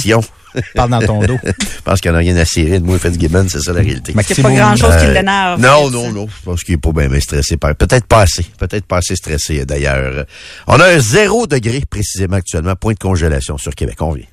Parle dans ton dos. Je pense qu'il n'y en a rien à cirer de moi, Fitzgibbon, c'est ça la réalité. Il n'y a pas grand-chose qui Euh, l'énerve. Non, non, non. Je pense qu'il est pas bien bien stressé. Peut-être pas assez. Peut-être pas assez stressé, d'ailleurs. On a un zéro degré, précisément, actuellement. Point de congélation sur Québec. On vient.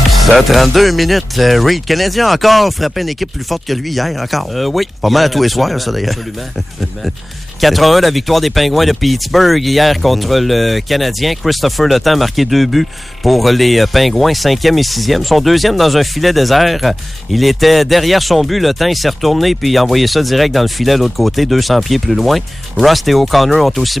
Ça, 32 minutes. Euh, Reed, Canadien encore frappé une équipe plus forte que lui hier, encore. Euh, oui. Pas mal à tous les soirs, ça, d'ailleurs. Absolument. absolument. 4-1, la victoire des Pingouins de Pittsburgh hier contre le Canadien. Christopher Le Temps a marqué deux buts pour les euh, Pingouins, cinquième et sixième. Son deuxième dans un filet désert. Il était derrière son but. Le Temps, il s'est retourné puis il a envoyé ça direct dans le filet de l'autre côté, 200 pieds plus loin. Rust et O'Connor ont aussi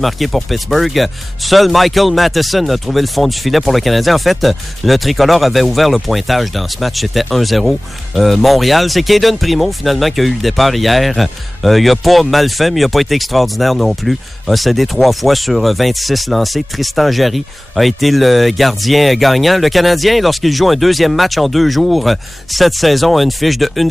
marqué pour Pittsburgh. Seul Michael Matheson a trouvé le fond du filet pour le Canadien. En fait, le tricolore avait ouvert le pointage dans ce match. C'était 1-0 euh, Montréal. C'est Caden Primo, finalement, qui a eu le départ hier. Euh, il a pas mal fait, mais il a pas été extraordinaire non plus. A cédé trois fois sur 26 lancés. Tristan Jarry a été le gardien gagnant. Le Canadien, lorsqu'il joue un deuxième match en deux jours, cette saison, a une fiche de une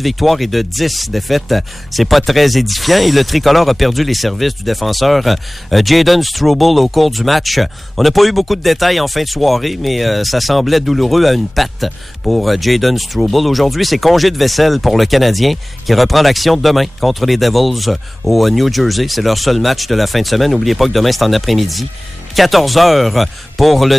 victoire et de 10 défaites. C'est pas très édifiant. Et le tricolore a perdu les services du défenseur euh, Jaden Struble au cours du match. On n'a pas eu beaucoup de détails en fin de soirée, mais euh, ça semblait douloureux à une patte pour euh, Jaden Struble. Aujourd'hui, c'est congé de vaisselle pour le Canadien qui reprend l'action demain contre les Devils au New Jersey. C'est leur match de la fin de semaine. N'oubliez pas que demain, c'est en après-midi. 14 heures pour le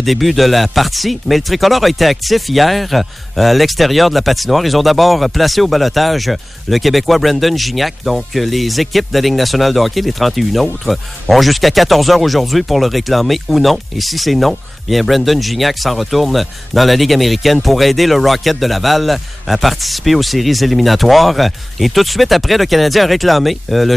début de la partie. Mais le tricolore a été actif hier à l'extérieur de la patinoire. Ils ont d'abord placé au balotage le Québécois Brandon Gignac. Donc, les équipes de la Ligue nationale de hockey, les 31 autres, ont jusqu'à 14 heures aujourd'hui pour le réclamer ou non. Et si c'est non, bien Brandon Gignac s'en retourne dans la Ligue américaine pour aider le Rocket de Laval à participer aux séries éliminatoires. Et tout de suite après, le Canadien a réclamé euh, le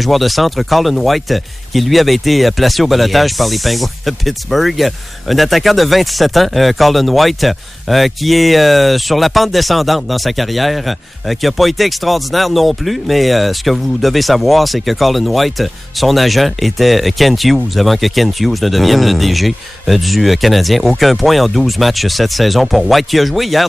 joueur de centre Colin White, qui lui avait été placé au balotage Yes. par les Penguins de Pittsburgh. Un attaquant de 27 ans, euh, Colin White, euh, qui est euh, sur la pente descendante dans sa carrière, qui n'a pas été extraordinaire non plus, mais ce que vous devez savoir, c'est que Colin White, son agent, était Kent Hughes, avant que Kent Hughes ne devienne le DG euh, du Canadien. Aucun point en 12 matchs cette saison pour White, qui a joué hier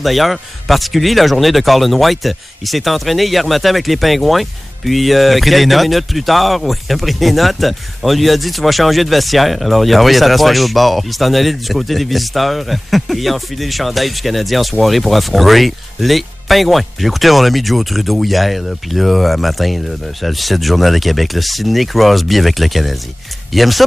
d'ailleurs, particulier la journée de Colin White. Il s'est entraîné hier matin avec les Pingouins. Puis euh, des quelques minutes plus tard, oui, il a pris des notes. On lui a dit tu vas changer de vestiaire. Alors il a Ah pris oui, sa poche. bord. Il s'est en allé du côté des visiteurs et il a enfilé le chandail du Canadien en soirée pour affronter Oui. les Pingouins. J'ai écouté mon ami Joe Trudeau hier, puis là, un matin, là, dans- le site du Journal de Québec, là, Sidney Crosby avec le Canadien. Ils aiment ça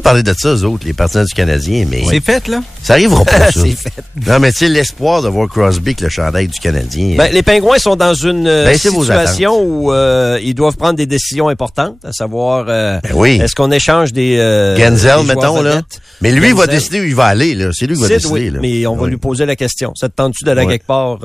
parler de ça, eux autres, les partisans du Canadien, mais C'est fait, là? ça arrivera pas, ça. C'est fait. Non, mais tu sais, l'espoir de voir Crosby avec le chandail du Canadien. Ben, les Pingouins sont dans une euh, situation où euh, ils doivent prendre des décisions importantes, à savoir euh, Ben oui. est-ce qu'on échange des euh, Genzel, des mettons, là. Mais lui, il va décider où il va aller, là. C'est lui qui va décider, oui, là. mais on va Oui. lui poser la question. Ça te tente-tu d'aller Ouais. quelque part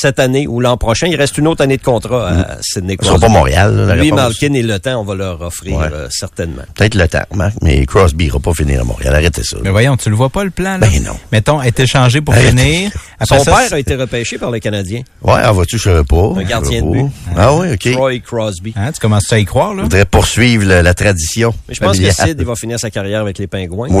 cette année ou l'an prochain? Il reste une autre année de contrat à Sidney Ce sera Crosby. pas Montréal, là, la Lui, réponse. Malkin et Le Temps, on va leur offrir Ouais. euh, certainement. Peut-être le temps, Marc, mais Crosby ira pas finir à Montréal. Arrêtez ça. Mais voyons, tu le vois pas, le plan, là? Ben non. Mettons, est échangé pour Arrête. finir. Après Son ça, père a été repêché par les Canadiens. Ouais, ah, vas-tu, je savais pas. Un gardien de but. Ah oui, OK. Troy Crosby. Hein, tu commences à y croire, là? Je voudrais poursuivre le- la tradition. Mais je pense familiale. que Sid, il va finir sa carrière avec les Pingouins. Moi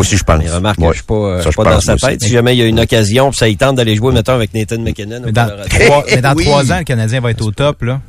aussi, je pense. Mais remarque, Ouais. je suis pas, euh, Ça, je pas dans sa tête. aussi. Si jamais il y a une occasion, puis ça il tente d'aller jouer, mettons, avec Nathan McKinnon. Mais dans, trois, mais dans Oui. trois ans, le Canadien va être au top, là.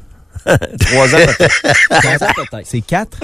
Trois ans peut-être. Trois ans peut-être. C'est quatre?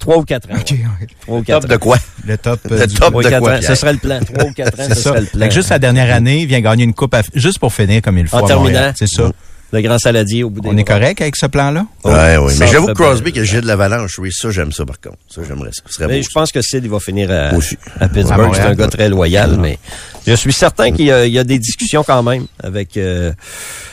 Trois ou quatre ans. Ouais. Trois ou quatre Top de quoi? Le top, euh, Le du top de quatre quoi, ans. Ce serait le plan. Trois ou quatre ans, C'est ce ça. serait le plan. Fait que juste la dernière année, il vient gagner une coupe à- juste pour finir comme il le faut En terminant. C'est ça. Le grand saladier au bout des On est bras. correct avec ce plan-là? Oh, ouais, oui. Mais j'avoue Crosby, que jet de l'avalanche, oui, ça, j'aime ça, par contre. Ça, j'aimerais ça. Ce Mais je pense que Sid, il va finir à, Pittsburgh. C'est un gars très loyal, mais je suis certain qu'il y, y a des discussions quand même avec euh,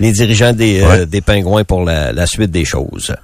les dirigeants des, euh, des Pingouins pour la, la suite des choses.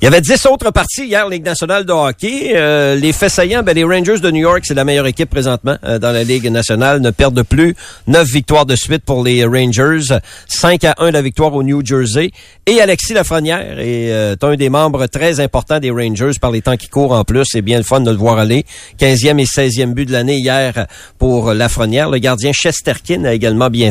Il y avait dix autres parties hier, Ligue nationale de hockey. Euh, les faits saillants, ben, les Rangers de New York, c'est la meilleure équipe présentement euh, dans la Ligue nationale, ne perdent plus. Neuf victoires de suite pour les Rangers. 5 à 1 la victoire au New Jersey. Et Alexis Lafrenière est euh, un des membres très importants des Rangers par les temps qui courent en plus. C'est bien le fun de le voir aller. 15e et 16e but de l'année hier pour Lafrenière. Le gardien Chesterkin a également bien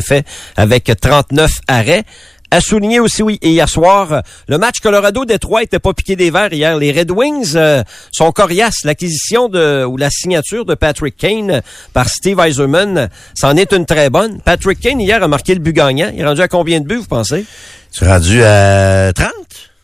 fait avec 39 arrêts. À souligner aussi, oui, hier soir, le match Colorado-Détroit était pas piqué des verres hier. Les Red Wings euh, sont coriaces. L'acquisition de ou la signature de Patrick Kane par Steve Eiserman, c'en est une très bonne. Patrick Kane, hier, a marqué le but gagnant. Il est rendu à combien de buts, vous pensez? Tu es rendu à 30?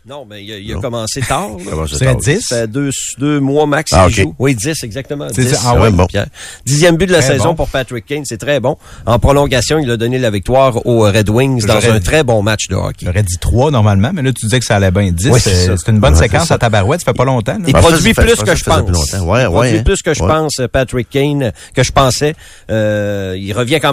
Non, mais il a, il a commencé tard. C'est tard? 10? Ça fait deux, deux mois max Ah, joue. Oui, 10, exactement. C'est 10, ça. Ah ouais, bon. Pierre. Dixième but de la Très saison bon. pour Patrick Kane, c'est très bon. En prolongation, il a donné la victoire aux Red Wings dans un très bon match de hockey. J'aurais dit 3 normalement, mais là, tu disais que ça allait bien 10. Oui, c'est une bonne Ouais, séquence à tabarouette. Ça fait pas longtemps. là. Il produit ça plus ça, que je pense. Ouais, il produit hein. plus que je pense, Patrick Kane, que je pensais. Euh, il revient quand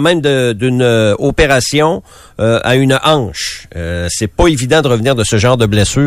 même d'une euh, opération euh, à une hanche. Euh, c'est pas évident de revenir de ce genre de blessure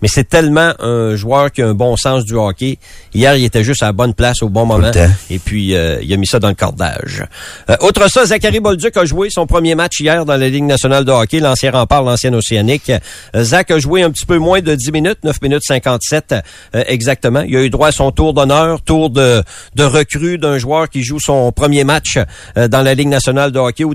mais c'est tellement un joueur qui a un bon sens du hockey. Hier, il était juste à la bonne place au bon moment. Et puis, euh, il a mis ça dans le cordage. Euh, autre ça, Zachary Bolduc a joué son premier match hier dans la Ligue nationale de hockey, l'ancien rempart, l'ancien océanique. Euh, Zach a joué un petit peu moins de 10 minutes, 9 minutes 57 euh, exactement. Il a eu droit à son tour d'honneur, tour de, de recrue d'un joueur qui joue son premier match euh, dans la Ligue nationale de hockey au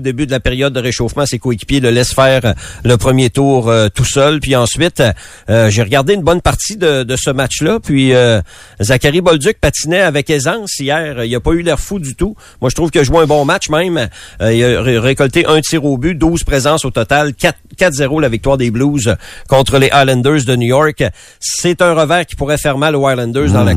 début de la période de réchauffement. Ses coéquipiers le laissent faire euh, le premier tour euh, tout seul. Puis ensuite, euh, j'ai regardé une bonne partie de, de ce match-là. Puis euh, Zachary Bolduc patinait avec aisance hier. Il a pas eu l'air fou du tout. Moi, je trouve qu'il a joué un bon match même. Euh, il a ré- récolté un tir au but, 12 présences au total, 4 4-0 la victoire des Blues contre les Islanders de New York. C'est un revers qui pourrait faire mal aux Islanders dans la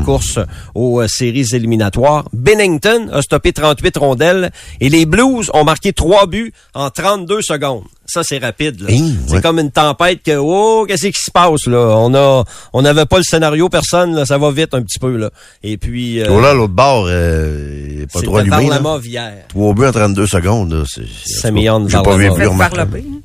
course aux euh, séries éliminatoires. Bennington a stoppé 38 rondelles et les Blues ont marqué 3 buts en 32 secondes. Ça, c'est rapide. là. Hey, c'est ouais. comme une tempête que, oh, qu'est-ce qui se passe, là? On a, on n'avait pas le scénario, personne, là. Ça va vite un petit peu, là. Et puis, euh, Oh là, l'autre bord, euh, il est pas trop allumé. hier. Trois buts en 32 secondes. là, c'est- c'est- Semyon J'ai pas vu plus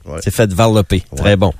Ouais. C'est fait varloper. Très bon.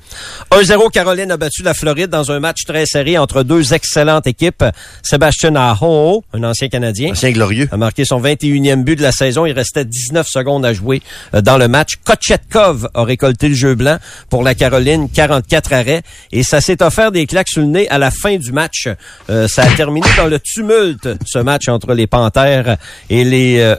1-0, Caroline a battu la Floride dans un match très serré entre deux excellentes équipes. Sébastien Aho, un ancien Canadien, Ancien glorieux. a marqué son 21e but de la saison. Il restait 19 secondes à jouer euh, dans le match. Kochetkov a récolté le jeu blanc pour la Caroline, 44 arrêts. Et ça s'est offert des claques sur le nez à la fin du match. Euh, ça a terminé dans le tumulte, ce match entre les Panthères et les euh,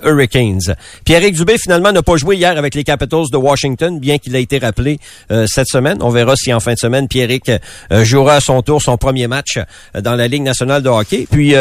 Hurricanes. Pierre-Éric Dubé, finalement, n'a pas joué hier avec les Capitals de Washington, bien qu'il ait été rappelé euh, cette semaine. On verra si en fin de semaine, Pierrick euh, jouera à son tour son premier match euh, dans la Ligue nationale de hockey. Puis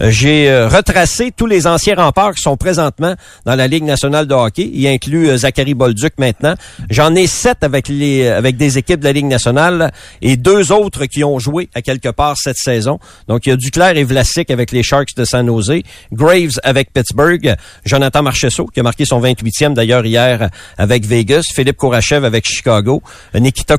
j'ai retracé tous les anciens remparts qui sont présentement dans la Ligue nationale de hockey. Il inclut Zachary Bolduc maintenant. J'en ai sept avec les avec des équipes de la Ligue nationale et deux autres qui ont joué à quelque part cette saison. Donc il y a Duclair et Vlasic avec les Sharks de San Jose, Graves avec Pittsburgh, Jonathan Marcheseau qui a marqué son 28e d'ailleurs hier avec Vegas, Philippe Kourachev avec Chicago, Nikita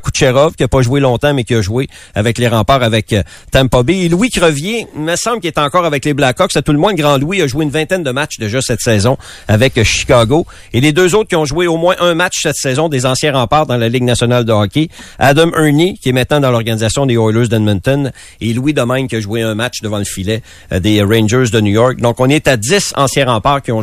Kucherov qui a pas joué longtemps mais qui a joué avec les remparts avec euh, Tampa Bay. Et Louis Crevier, il me semble qu'il est encore avec les Blackhawks. À tout le moins, Grand Louis a joué une vingtaine de matchs déjà cette saison avec euh, Chicago. Et les deux autres qui ont joué au moins un match cette saison des anciens remparts dans la Ligue nationale de hockey, Adam Ernie, qui est maintenant dans l'organisation des Oilers d'Edmonton, et Louis Domingue qui a joué un match devant le filet euh, des Rangers de New York. Donc, on est à 10 anciens remparts qui ont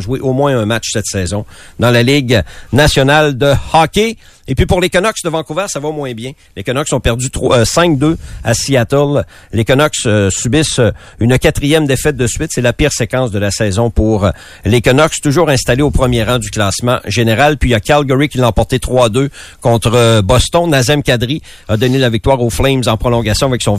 joué au moins un match cette saison dans la Ligue nationale de hockey. Et puis pour les Canucks de Vancouver, ça va moins bien. Les Canucks ont perdu trois- euh, 5-2 à Seattle. Les Canucks euh, subissent euh, une quatrième défaite de suite. C'est la pire séquence de la saison pour les Canucks, toujours installés au premier rang du classement général. Puis il y a Calgary qui l'a emporté 3-2 contre Boston. Nazem Kadri a donné la victoire aux Flames en prolongation avec son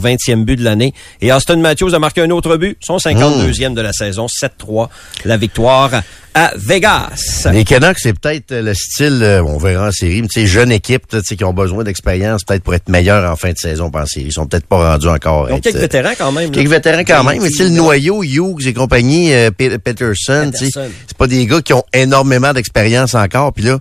20e but de l'année. Et Austin Matthews a marqué un autre but, son 52e de la saison, 7-3. La victoire à Vegas. Les Canucks, c'est peut-être euh, le style, euh, on verra en série, mais tu jeune équipe, tu sais, qui ont besoin d'expérience, peut-être pour être meilleurs en fin de saison pas en série. Ils sont peut-être pas rendus encore. Donc quelques euh, vétérans quand même. Quelques vétérans quand même, mais tu le noyau, Hughes et compagnie, euh, Pe- Peterson, tu sais, c'est pas des gars qui ont énormément d'expérience encore. Puis là,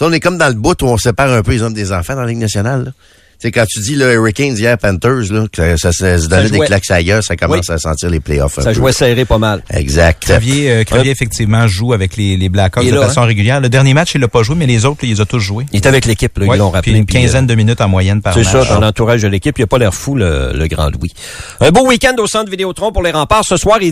on est comme dans le bout où on sépare un peu les hommes des enfants dans la Ligue nationale. Là. Tu sais, quand tu dis là, Hurricanes hier, Panthers, là, que ça, ça, se donnait des claques à gueule, ça commence Oui. à sentir les playoffs. un Ça peu. jouait serré pas mal. Exact. Crevier, euh, effectivement, joue avec les, les Blackhawks de là, façon régulière. Le dernier match, il l'a pas joué, mais les autres, il les a tous joués. Il est avec l'équipe, là, Ouais, ils l'ont puis rappelé. une puis, euh, quinzaine de minutes en moyenne par C'est match. ça, dans l'entourage de l'équipe. Il a pas l'air fou, le, le grand Louis. Un beau week-end au centre Vidéotron pour les remparts ce soir et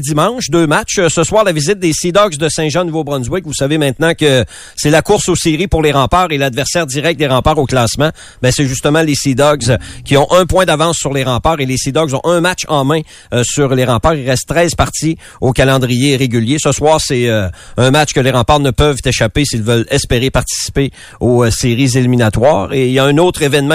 dimanche. Deux matchs. Euh, Ce soir, la visite des Sea Dogs de Saint-Jean, Nouveau-Brunswick. Vous savez maintenant que c'est la course aux séries pour les remparts et l'adversaire direct des remparts au classement. Ben, c'est justement les Sea Dogs euh, qui ont un point d'avance sur les remparts et les Sea Dogs ont un match en main euh, sur les remparts. Il reste 13 parties au calendrier régulier. Ce soir, c'est euh, un match que les remparts ne peuvent échapper s'ils veulent espérer participer aux séries éliminatoires. Et il y a un autre événement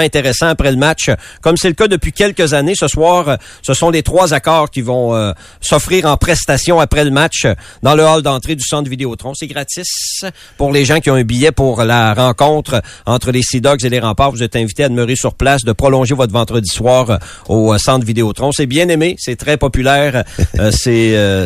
intéressant après le match, comme c'est le cas depuis quelques années. Ce soir, ce sont les trois accords qui vont s'offrir en prestation après le match dans le hall d'entrée du centre Vidéotron. C'est gratis pour les gens qui ont un billet pour la rencontre entre les Sea Dogs et les remparts. Vous êtes invités à demeurer sur place, de prolonger votre vendredi soir euh, au euh, centre Vidéotron. C'est bien aimé, c'est très populaire, euh, c'est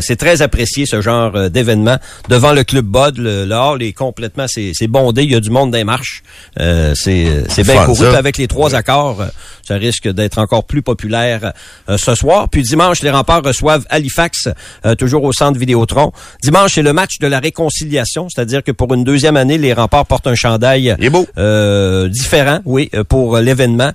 c'est très apprécié ce genre d'événement devant le club Bud. Le, le hall est complètement, c'est bondé, il y a du monde les marches. C'est c'est bien couru. avec les trois accords, ça risque d'être encore plus populaire euh, ce soir. Puis dimanche, les remparts reçoivent Halifax, euh, toujours au centre Vidéotron. Dimanche, c'est le match de la réconciliation, c'est-à-dire que pour une deuxième année, les remparts portent un chandail Il est beau. euh, différent, oui, pour l'événement.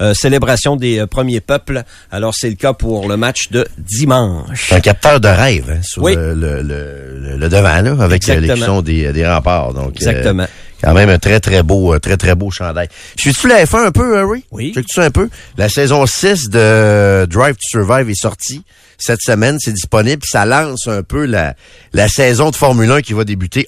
euh, célébration des premiers peuples. Alors c'est le cas pour le match de dimanche. Un capteur de rêve hein, sur Oui. le, le, le, le devant là, avec l'élection des, des remparts. Donc, Exactement. Quand même un très très beau, euh, très très beau chandail. Suis-tu la F1 un peu, Harry? Oui. Check-tu ça un peu? La saison 6 de Drive to Survive est sortie cette semaine, c'est disponible. Ça lance un peu la, la saison de Formule 1 qui va débuter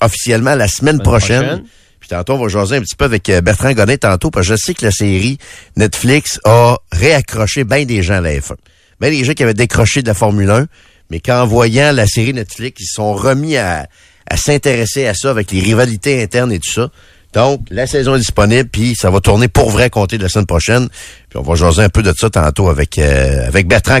officiellement la semaine prochaine. prochaine. Puis tantôt, on va jaser un petit peu avec euh, Bertrand Gonnet tantôt, parce que je sais que la série Netflix a réaccroché bien des gens à la F1. Bien des gens qui avaient décroché de la Formule 1, mais qu'en voyant la série Netflix, ils sont remis à, à s'intéresser à ça avec les rivalités internes et tout ça. Donc, la saison est disponible, puis ça va tourner pour vrai compter de la semaine prochaine. Puis on va jaser un peu de ça tantôt avec euh, avec Bertrand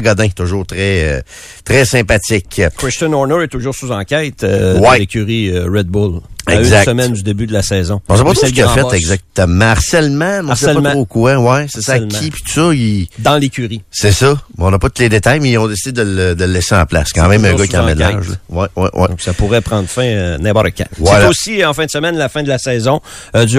Godin, toujours très euh, très sympathique. Christian Horner est toujours sous enquête euh, Ouais. de l'écurie euh, Red Bull. À Exact. une semaine du début de la saison. On sait pas Mais trop c'est ce qu'il a fait exactement. Harcèlement, mais on sait pas trop quoi. Ouais, c'est ça. Qui puis tout ça, il... Dans l'écurie. c'est ça. Bon, on n'a pas tous les détails, mais ils ont décidé de le, de le laisser en place. Quand même un gars qui en sous met de enquête. l'âge. là. Ouais, ouais, ouais. Donc, ça pourrait prendre fin euh, n'importe quand. Voilà. C'est aussi, en fin de semaine, la fin de la saison euh, du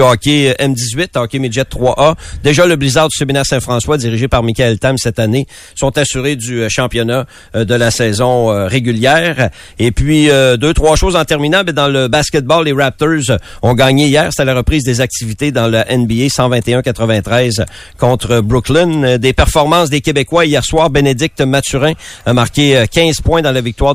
hockey euh, M18, hockey midget 3A. Déjà, le Blizzard du séminaire Saint-François, dirigé par Michael Tam cette année, sont assurés du euh, championnat euh, de la saison euh, régulière. Et puis, euh, deux, trois choses en terminant. Ben, dans le basketball, les Raptors ont gagné hier. C'était la reprise des activités dans la NBA 121-93 contre Brooklyn. Des performances des Québécois hier soir. Bénédicte Mathurin a marqué euh, 15 points dans la victoire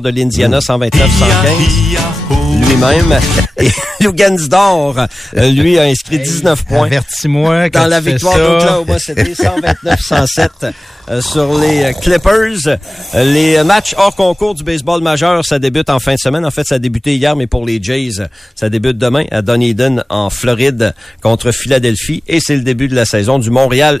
de l'Indiana 129-115 lui-même. Et Lugansdor, euh, lui, a inscrit 19 points Avertis-moi quand dans la victoire d'Oklahoma City, 129-107 euh, sur les euh, Clippers. Les matchs hors concours du baseball majeur, ça débute en fin de semaine. En fait, ça a débuté hier, mais pour les Jays, ça débute demain à Dunedin, en Floride, contre Philadelphie. Et c'est le début de la saison du Montréal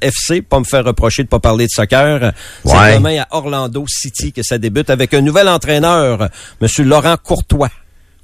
FC. Pas me faire reprocher de pas parler de soccer. C'est demain à Orlando City que ça débute avec un nouvel entraîneur, Monsieur Laurent Courtois.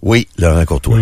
Oui, Laurent Courtois.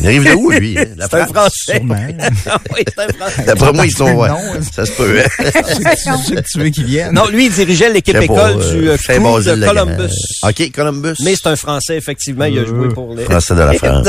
Il arrive de où, lui? hein? La C'est un France? Français. Sûrement. oui, c'est un Français. D'après moi, ils sont... ouais. Non, Ça se peut. hein? C'est tu veux qu'il vienne. Non, lui, il dirigeait l'équipe école euh, du euh, crew Saint-Basile de Columbus. OK, Columbus. Mais c'est un Français, effectivement. Il a joué pour les... Français de la France.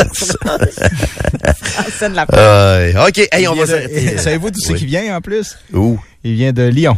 Scène de la Euh, OK, hey, on va s'arrêter. Savez-vous d'où c'est Oui. qu'il vient en plus? Où? Il vient de Lyon.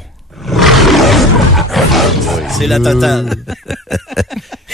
C'est la totale.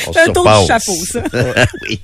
On C'est un tour du chapeau, ça. oui.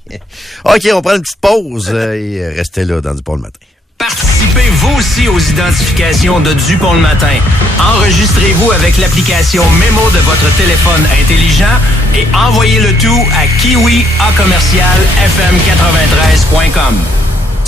OK, on prend une petite pause euh, et euh, restez là dans du pont le matin. Participez vous aussi aux identifications de Dupont le matin. Enregistrez-vous avec l'application Mémo de votre téléphone intelligent et envoyez le tout à kiwi à commercial fm93.com.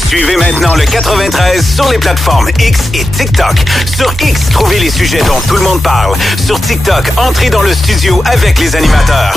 Suivez maintenant le 93 sur les plateformes X et TikTok. Sur X, trouvez les sujets dont tout le monde parle. Sur TikTok, entrez dans le studio avec les animateurs.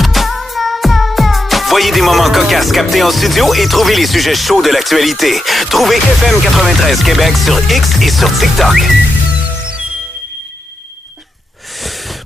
Voyez des moments cocasses captés en studio et trouvez les sujets chauds de l'actualité. Trouvez FM 93 Québec sur X et sur TikTok.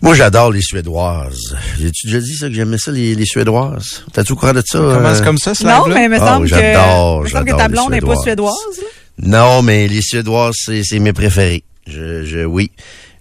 Moi, j'adore les Suédoises. J'ai-tu déjà dit ça, que j'aimais ça, les, les Suédoises? T'as-tu au courant de ça? Commence euh? comme ça, ce Non, mais il me semble oui, que, me semble que ta les blonde n'est pas suédoise. là. Non, mais les Suédoises, c'est c'est mes préférés. Je, je, oui.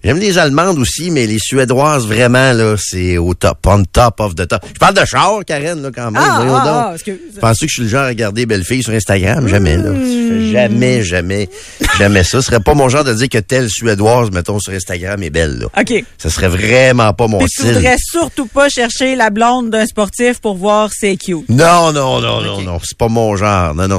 J'aime les Allemandes aussi, mais les Suédoises, vraiment, là, c'est au top, on top of the top. Je parle de char, Karen, là, quand même. Ah, ah, ah, excuse. Penses-tu que je suis le genre à regarder belle fille sur Instagram? Jamais, là. Fais jamais, jamais, jamais ça. Ce serait pas mon genre de dire que telle Suédoise, mettons, sur Instagram est belle, là. OK. Ça serait vraiment pas mon Puis tu style. voudrais surtout pas chercher la blonde d'un sportif pour voir c'est cute. Non, non, non, non, non. C'est pas mon genre. Non, non,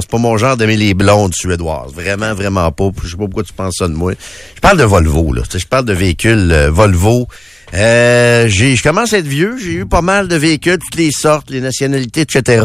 c'est pas mon genre d'aimer les blondes suédoises. Vraiment, vraiment pas. Je sais pas pourquoi tu penses ça de moi. Je parle de Volvo, là. Tu sais, je parle de véhicules euh, Volvo. Euh, je commence à être vieux. J'ai eu pas mal de véhicules, toutes les sortes, les nationalités, etc.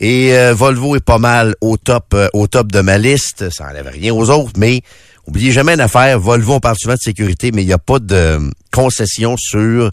Et euh, Volvo est pas mal au top, euh, au top de ma liste. Ça enlève rien aux autres, mais oubliez jamais une affaire. Volvo, on parle souvent de sécurité, mais il n'y a pas de euh, concession sur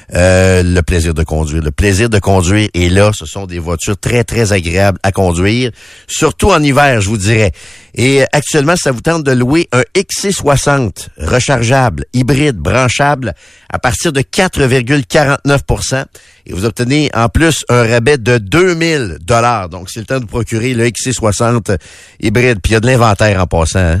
euh, le plaisir de conduire. Le plaisir de conduire est là. Ce sont des voitures très, très agréables à conduire, surtout en hiver, je vous dirais. Et actuellement, ça vous tente de louer un XC60 rechargeable, hybride, branchable, à partir de 4,49% et vous obtenez en plus un rabais de 2000 dollars. Donc, c'est le temps de procurer le XC60 hybride. Puis il y a de l'inventaire en passant. hein.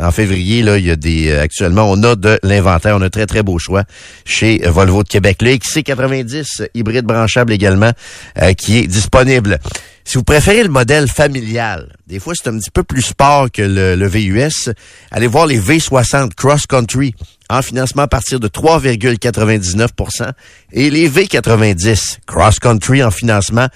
En février, là, il y a des euh, actuellement, on a de l'inventaire. On a un très très beau choix chez Volvo de Québec. Le XC90 hybride branchable également, euh, qui est disponible. Si vous préférez le modèle familial, des fois c'est un petit peu plus sport que le, le VUS, allez voir les V60 Cross Country en financement à partir de 3,99% et les V90 Cross Country en financement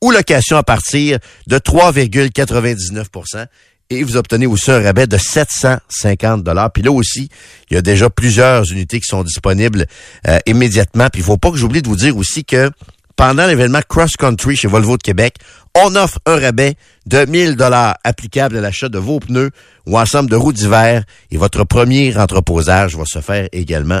ou location à partir de 3,99 et vous obtenez aussi un rabais de 750 dollars. Puis là aussi, il y a déjà plusieurs unités qui sont disponibles euh, immédiatement. Puis il faut pas que j'oublie de vous dire aussi que pendant l'événement Cross Country chez Volvo de Québec, on offre un rabais de 1000 dollars applicable à l'achat de vos pneus ou ensemble de roues d'hiver et votre premier entreposage va se faire également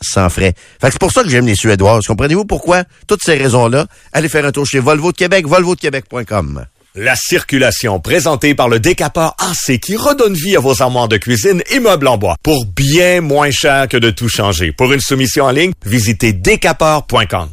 sans frais. Fait que c'est pour ça que j'aime les Suédoises. Comprenez-vous pourquoi? Toutes ces raisons-là, allez faire un tour chez Volvo de Québec, volvodequebec.com. La circulation présentée par le décapeur AC qui redonne vie à vos armoires de cuisine et meubles en bois pour bien moins cher que de tout changer. Pour une soumission en ligne, visitez décapeur.com.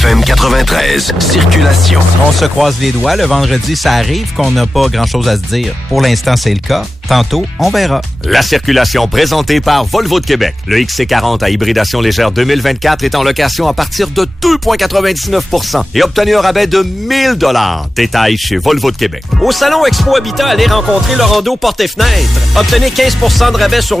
FM 93, circulation. On se croise les doigts. Le vendredi, ça arrive qu'on n'a pas grand-chose à se dire. Pour l'instant, c'est le cas. Tantôt, on verra. La circulation présentée par Volvo de Québec. Le XC40 à hybridation légère 2024 est en location à partir de 2,99% et obtenu un rabais de 1000 dollars. Détail chez Volvo de Québec. Au Salon Expo Habitat, allez rencontrer Laurando Porte et Fenêtres. Obtenez 15% de rabais sur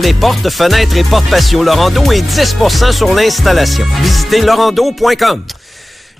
les portes, fenêtres et portes patio Laurando et 10% sur l'installation. Visitez laurando.com.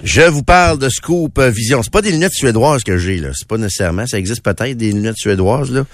Je vous parle de Scoop Vision. C'est pas des lunettes suédoises que j'ai, là. C'est pas nécessairement. Ça existe peut-être des lunettes suédoises, là.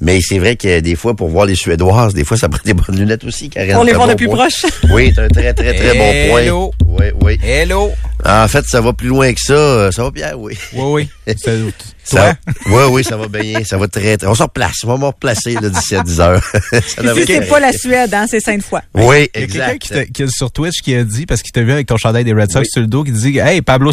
Mais c'est vrai que des fois, pour voir les suédoises, des fois, ça prend des bonnes lunettes aussi, Karen. On les voit bon de plus point. proche. Oui, c'est un très, très, très bon Hello. point. Oui, oui. Hello. En fait, ça va plus loin que ça. Euh, Ça va, Pierre? Oui. Oui, oui. C'est- Ça, oui, oui, ça va bien. Ça va très, très. On se replace. On va me replacer, là, d'ici à 10 heures. Ça Ici, c'est être- pas la Suède, hein, c'est Sainte-Foy. Oui, Il y a quelqu'un qui, t'a- qui sur Twitch qui a dit, parce qu'il t'a vu avec ton chandail des Red Sox sur le dos, qui dit Hey, Pablo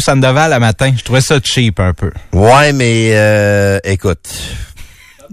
Sandoval, à matin, je trouvais ça cheap un peu. Ouais, mais euh, écoute,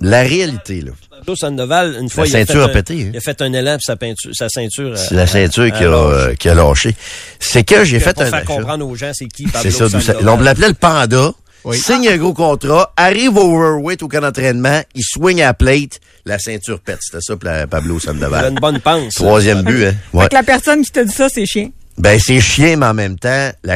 la réalité, là, Pablo Sandoval, une fois, La il a, fait ceinture a un, pété, hein. il a fait un élan puis sa, peinture, sa ceinture. c'est la ceinture qui a, lâché. euh, qui a lâché. C'est que j'ai fait pour un faire achat. comprendre aux gens c'est qui Pablo C'est ça, d'où ça. Sandoval. On l'appelait le panda. Oui. Signe un gros contrat, arrive au overweight au camp d'entraînement, il swing à la plate, la ceinture pète. C'était ça, pour la- Pablo Il a Sandoval. une bonne pense. Troisième but, hein. Ouais. Fait que la personne qui t'a dit ça, c'est chien. Ben, c'est chien, mais en même temps, la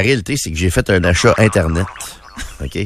réalité, c'est que j'ai fait un achat Internet. OK?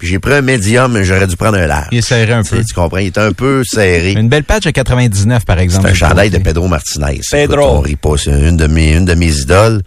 Puis j'ai pris un médium, mais j'aurais dû prendre un large. Il est serré un Tu sais, peu. Tu comprends? Il est un peu serré. Une belle patch de 99, par C'est exemple. un de chandail de. Pedro Martinez. Pedro. Écoute, on rit pas. C'est une de mes, une de mes idoles.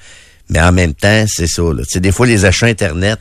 Mais en même temps, c'est ça. Là. Tu sais, des fois, les achats Internet.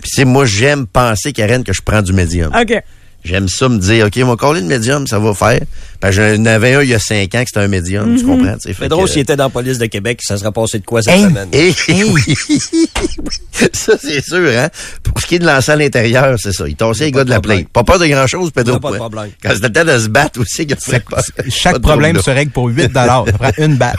Puis, tu sais, moi, j'aime penser, Karen, que je prends du médium. OK. J'aime ça me dire, OK, mon coller de médium, ça va faire. Que j'en avais un il y a cinq ans que c'était un médium, tu comprends? tu sais, fait Pedro, que- s'il était dans la police de Québec, ça serait passé de quoi cette Hein? semaine? Eh, oui. ça, c'est sûr, hein? Pour ce qui est de lancer à l'intérieur, c'est ça. Il tassait les gars de la plate. Pas peur de grand-chose, Pedro. Pas de hein. problème. Quand c'était le temps de se battre aussi, il a C'est- pas- Chaque pas problème se règle pour 8 Ça prend une balle.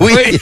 Oui,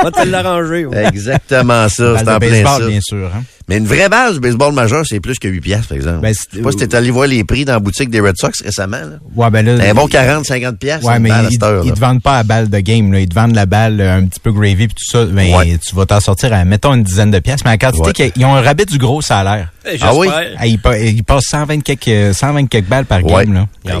On va te l'arranger. exactement ça. C'est en plein baseball, ça. bien sûr. hein. Mais une vraie base du baseball majeur, c'est plus que 8 piastres, par exemple. Ben, je sais pas si t'es allé voir les prix dans la boutique des Red Sox récemment. Là. Ouais, ben là. Un bon 40, 50 piastres, Ouais, mais ils, ils te vendent pas à balle de game, là. Ils te vendent la balle euh, un petit peu gravy puis tout ça. Mais Ouais. tu vas t'en sortir à, mettons, une dizaine de pièces. Mais en quantité, Ouais. qu'ils- ils ont un rabais du gros salaire. Ah oui? Ah, ils, pa- ils passent 120 quelques, euh, 120 quelques balles par Ouais. game, là. Il en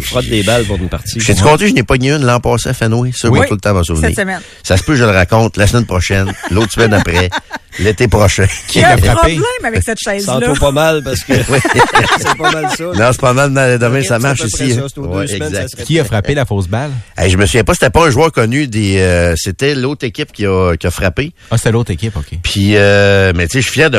frotte des balles pour une partie. J'ai-tu compté, je n'ai pas gagné une l'an passé à Fenway. Ça, Oui. tout le temps m'en souvenir. Cette semaine. Ça se peut, je le raconte la semaine prochaine, l'autre semaine après, l'été prochain. Il y a un problème avec cette chaise-là? Sens-toi pas mal parce que c'est pas mal ça. Non, c'est pas mal, dans- demain, ça marche ici. ça, hein. ça Qui a frappé la fausse balle? Hey, je me souviens pas, c'était pas un joueur connu des. euh, c'était l'autre équipe qui a, qui a frappé. Ah, c'est l'autre équipe, OK. Puis, euh, mais tu sais, je suis fier de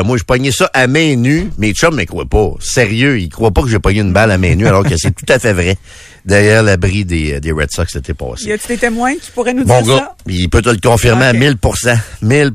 moi. Je pognais ça à main nue. Mes chums ne croient pas. Sérieux, ils croient pas que j'ai pogné une balle à main nue, alors que c'est tout à fait vrai. Derrière l'abri des, des Red Sox l'été passé. Y a-tu des témoins qui pourraient nous Mon dire gars, il peut te le confirmer à 1000 1000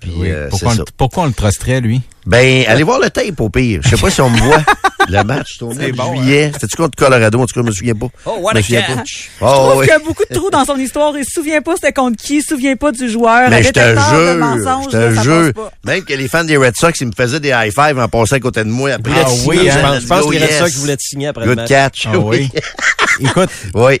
Puis, Oui. euh, c'est pourquoi, ça. on, pourquoi on le trusterait, lui? Ben, allez voir le tape au pire. Je sais pas si on me voit. Le match, de bon, juillet. C'était-tu contre Colorado? En tout cas, je me souviens pas. Oh, what Je me a souviens pas. Oh, Je trouve oui. qu'il y a beaucoup de trous dans son histoire. Il se souvient pas c'était contre qui, il se souvient pas du joueur. Mais Un je te jure, je te jure, même que les fans des Red Sox, ils me faisaient des high five en passant à côté de moi après. Ah oui, je hein, pense, je pense que les Red yes. Sox voulaient te signer après le Good match. catch. Ah oui. Écoute, Oui,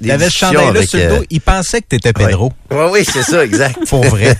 des t'avais ce chandail-là avec, sur le euh, dos, il pensait que t'étais Pedro. Oui, oui, c'est ça, exact. Pour vrai.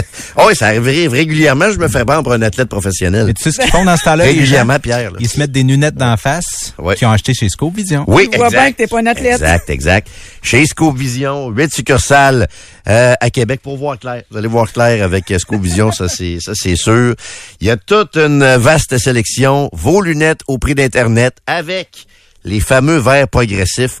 Ah oui, ça arrive ré- régulièrement, je me fais prendre pour un athlète professionnel. Et tu sais ce qu'ils font dans ce temps-là? Régulièrement, Pierre. là. Ils se mettent des lunettes d'en face Ouais. qu'ils ont acheté chez Scope Vision. Oui, Je vois exact. bien que t'es pas un athlète. Exact, exact. Chez Scope Vision, 8 succursales euh, à Québec pour voir clair. Vous allez voir clair avec euh, Scope Vision, ça c'est ça c'est sûr. Il y a toute une vaste sélection, vos lunettes au prix d'internet avec les fameux verres progressifs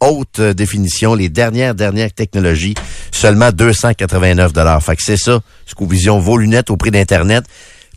haute euh, définition, les dernières dernières technologies, seulement 289 dollars. Fait que c'est ça, Scope Vision, vos lunettes au prix d'internet.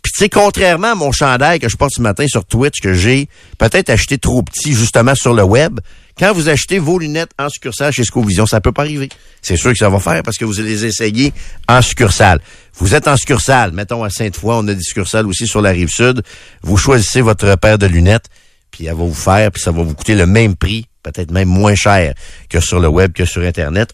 Puis tu sais, contrairement à mon chandail que je porte ce matin sur Twitch, que j'ai peut-être acheté trop petit justement sur le web, quand vous achetez vos lunettes en succursale chez Scovision, ça peut pas arriver. C'est sûr que ça va faire parce que vous allez les essayer en succursale. Vous êtes en succursale, mettons à Sainte-Foy, on a des succursales aussi sur la rive sud. Vous choisissez votre paire de lunettes, puis elle va vous faire, puis ça va vous coûter le même prix, peut-être même moins cher que sur le web, que sur Internet.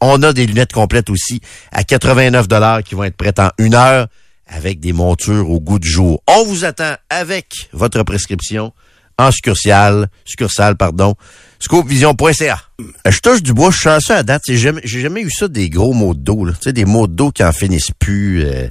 On a des lunettes complètes aussi à 89 dollars qui vont être prêtes en une heure avec des montures au goût du jour. On vous attend avec votre prescription en succursale, succursale, pardon, scopevision.ca. Euh, Je touche du bois, je suis chanceux à date. J'ai jamais, jamais eu ça des gros maux de dos, là. Tu sais, des maux de dos qui en finissent plus, euh,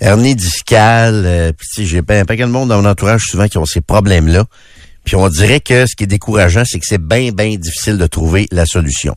hernie discale, euh, j'ai pas un paquet de monde dans mon entourage souvent qui ont ces problèmes-là. Puis on dirait que ce qui est décourageant, c'est que c'est bien, bien difficile de trouver la solution.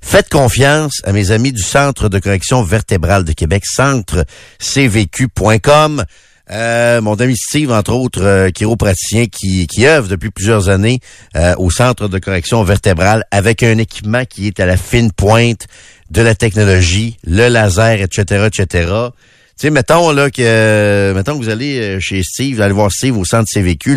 Faites confiance à mes amis du Centre de correction vertébrale de Québec, centrecvq.com. Euh, mon ami Steve, entre autres, euh, chiropraticien qui, qui œuvre depuis plusieurs années euh, au Centre de correction vertébrale avec un équipement qui est à la fine pointe de la technologie, le laser, etc., etc. Tu sais, mettons là que euh, mettons que vous allez euh, chez Steve, vous allez voir Steve au centre CVQ,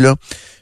là.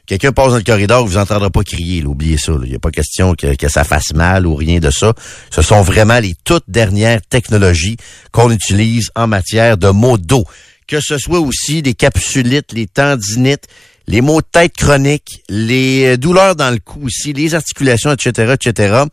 Quelqu'un passe dans le corridor, vous entendrez pas crier, là, oubliez ça. Il n'y a pas question que, ça fasse mal ou rien de ça. Ce sont vraiment les toutes dernières technologies qu'on utilise en matière de maux de dos. Que ce soit aussi des capsulites, les tendinites, les maux de tête chroniques, les euh, douleurs dans le cou aussi, les articulations, etc., etc.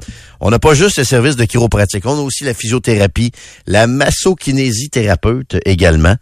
On n'a pas juste le service de chiropratique, on a aussi la physiothérapie, la massokinésithérapeute également.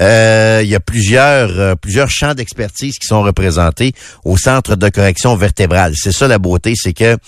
Euh, il y a plusieurs euh, plusieurs champs d'expertise qui sont représentés au centre de correction vertébrale. C'est ça la beauté, c'est que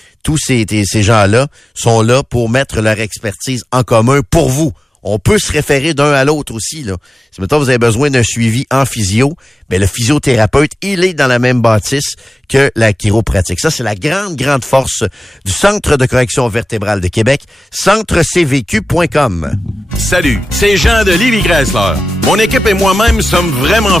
tous ces, ces gens-là sont là pour mettre leur expertise en commun pour vous. On peut se référer d'un à l'autre aussi. Là. Si maintenant vous avez besoin d'un suivi en physio, ben le physiothérapeute, il est dans la même bâtisse que la chiropratique. Ça, c'est la grande, grande force du Centre de correction vertébrale de Québec, centrecvq.com. Salut, c'est Jean de Livy Chrysler. Mon équipe et moi-même sommes vraiment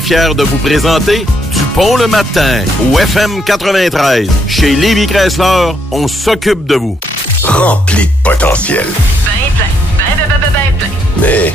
fiers de vous présenter Dupont le matin au FM 93. Chez Livy Chrysler, on s'occupe de vous. Rempli de potentiel, Ben plein, ben ben mais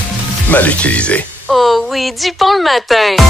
mal utilisé. Oh oui, du pont le matin.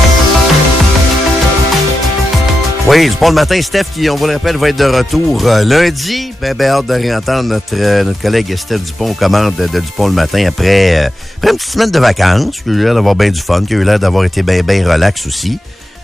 Oui, du bon le matin, Steph, qui, on vous le rappelle, va être de retour euh, lundi. Ben, ben, hâte de réentendre notre, euh, notre collègue Steph Dupont aux commandes de, de Dupont le matin après, euh, après une petite semaine de vacances. Qui a eu l'air d'avoir bien du fun, qui a eu l'air d'avoir été bien, bien relax aussi.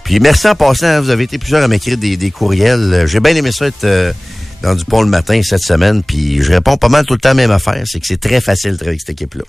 Puis merci en passant, hein, vous avez été plusieurs à m'écrire des, des courriels. J'ai bien aimé ça être euh, dans Dupont le matin cette semaine, puis je réponds pas mal tout le temps à la même affaire. C'est que c'est très facile de travailler avec cette équipe-là.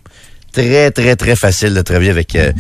Très, très, très facile de travailler avec euh,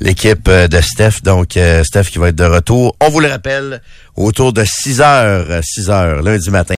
l'équipe euh, de Steph. Donc, euh, Steph qui va être de retour, on vous le rappelle, autour de 6 heures, 6 heures, lundi matin.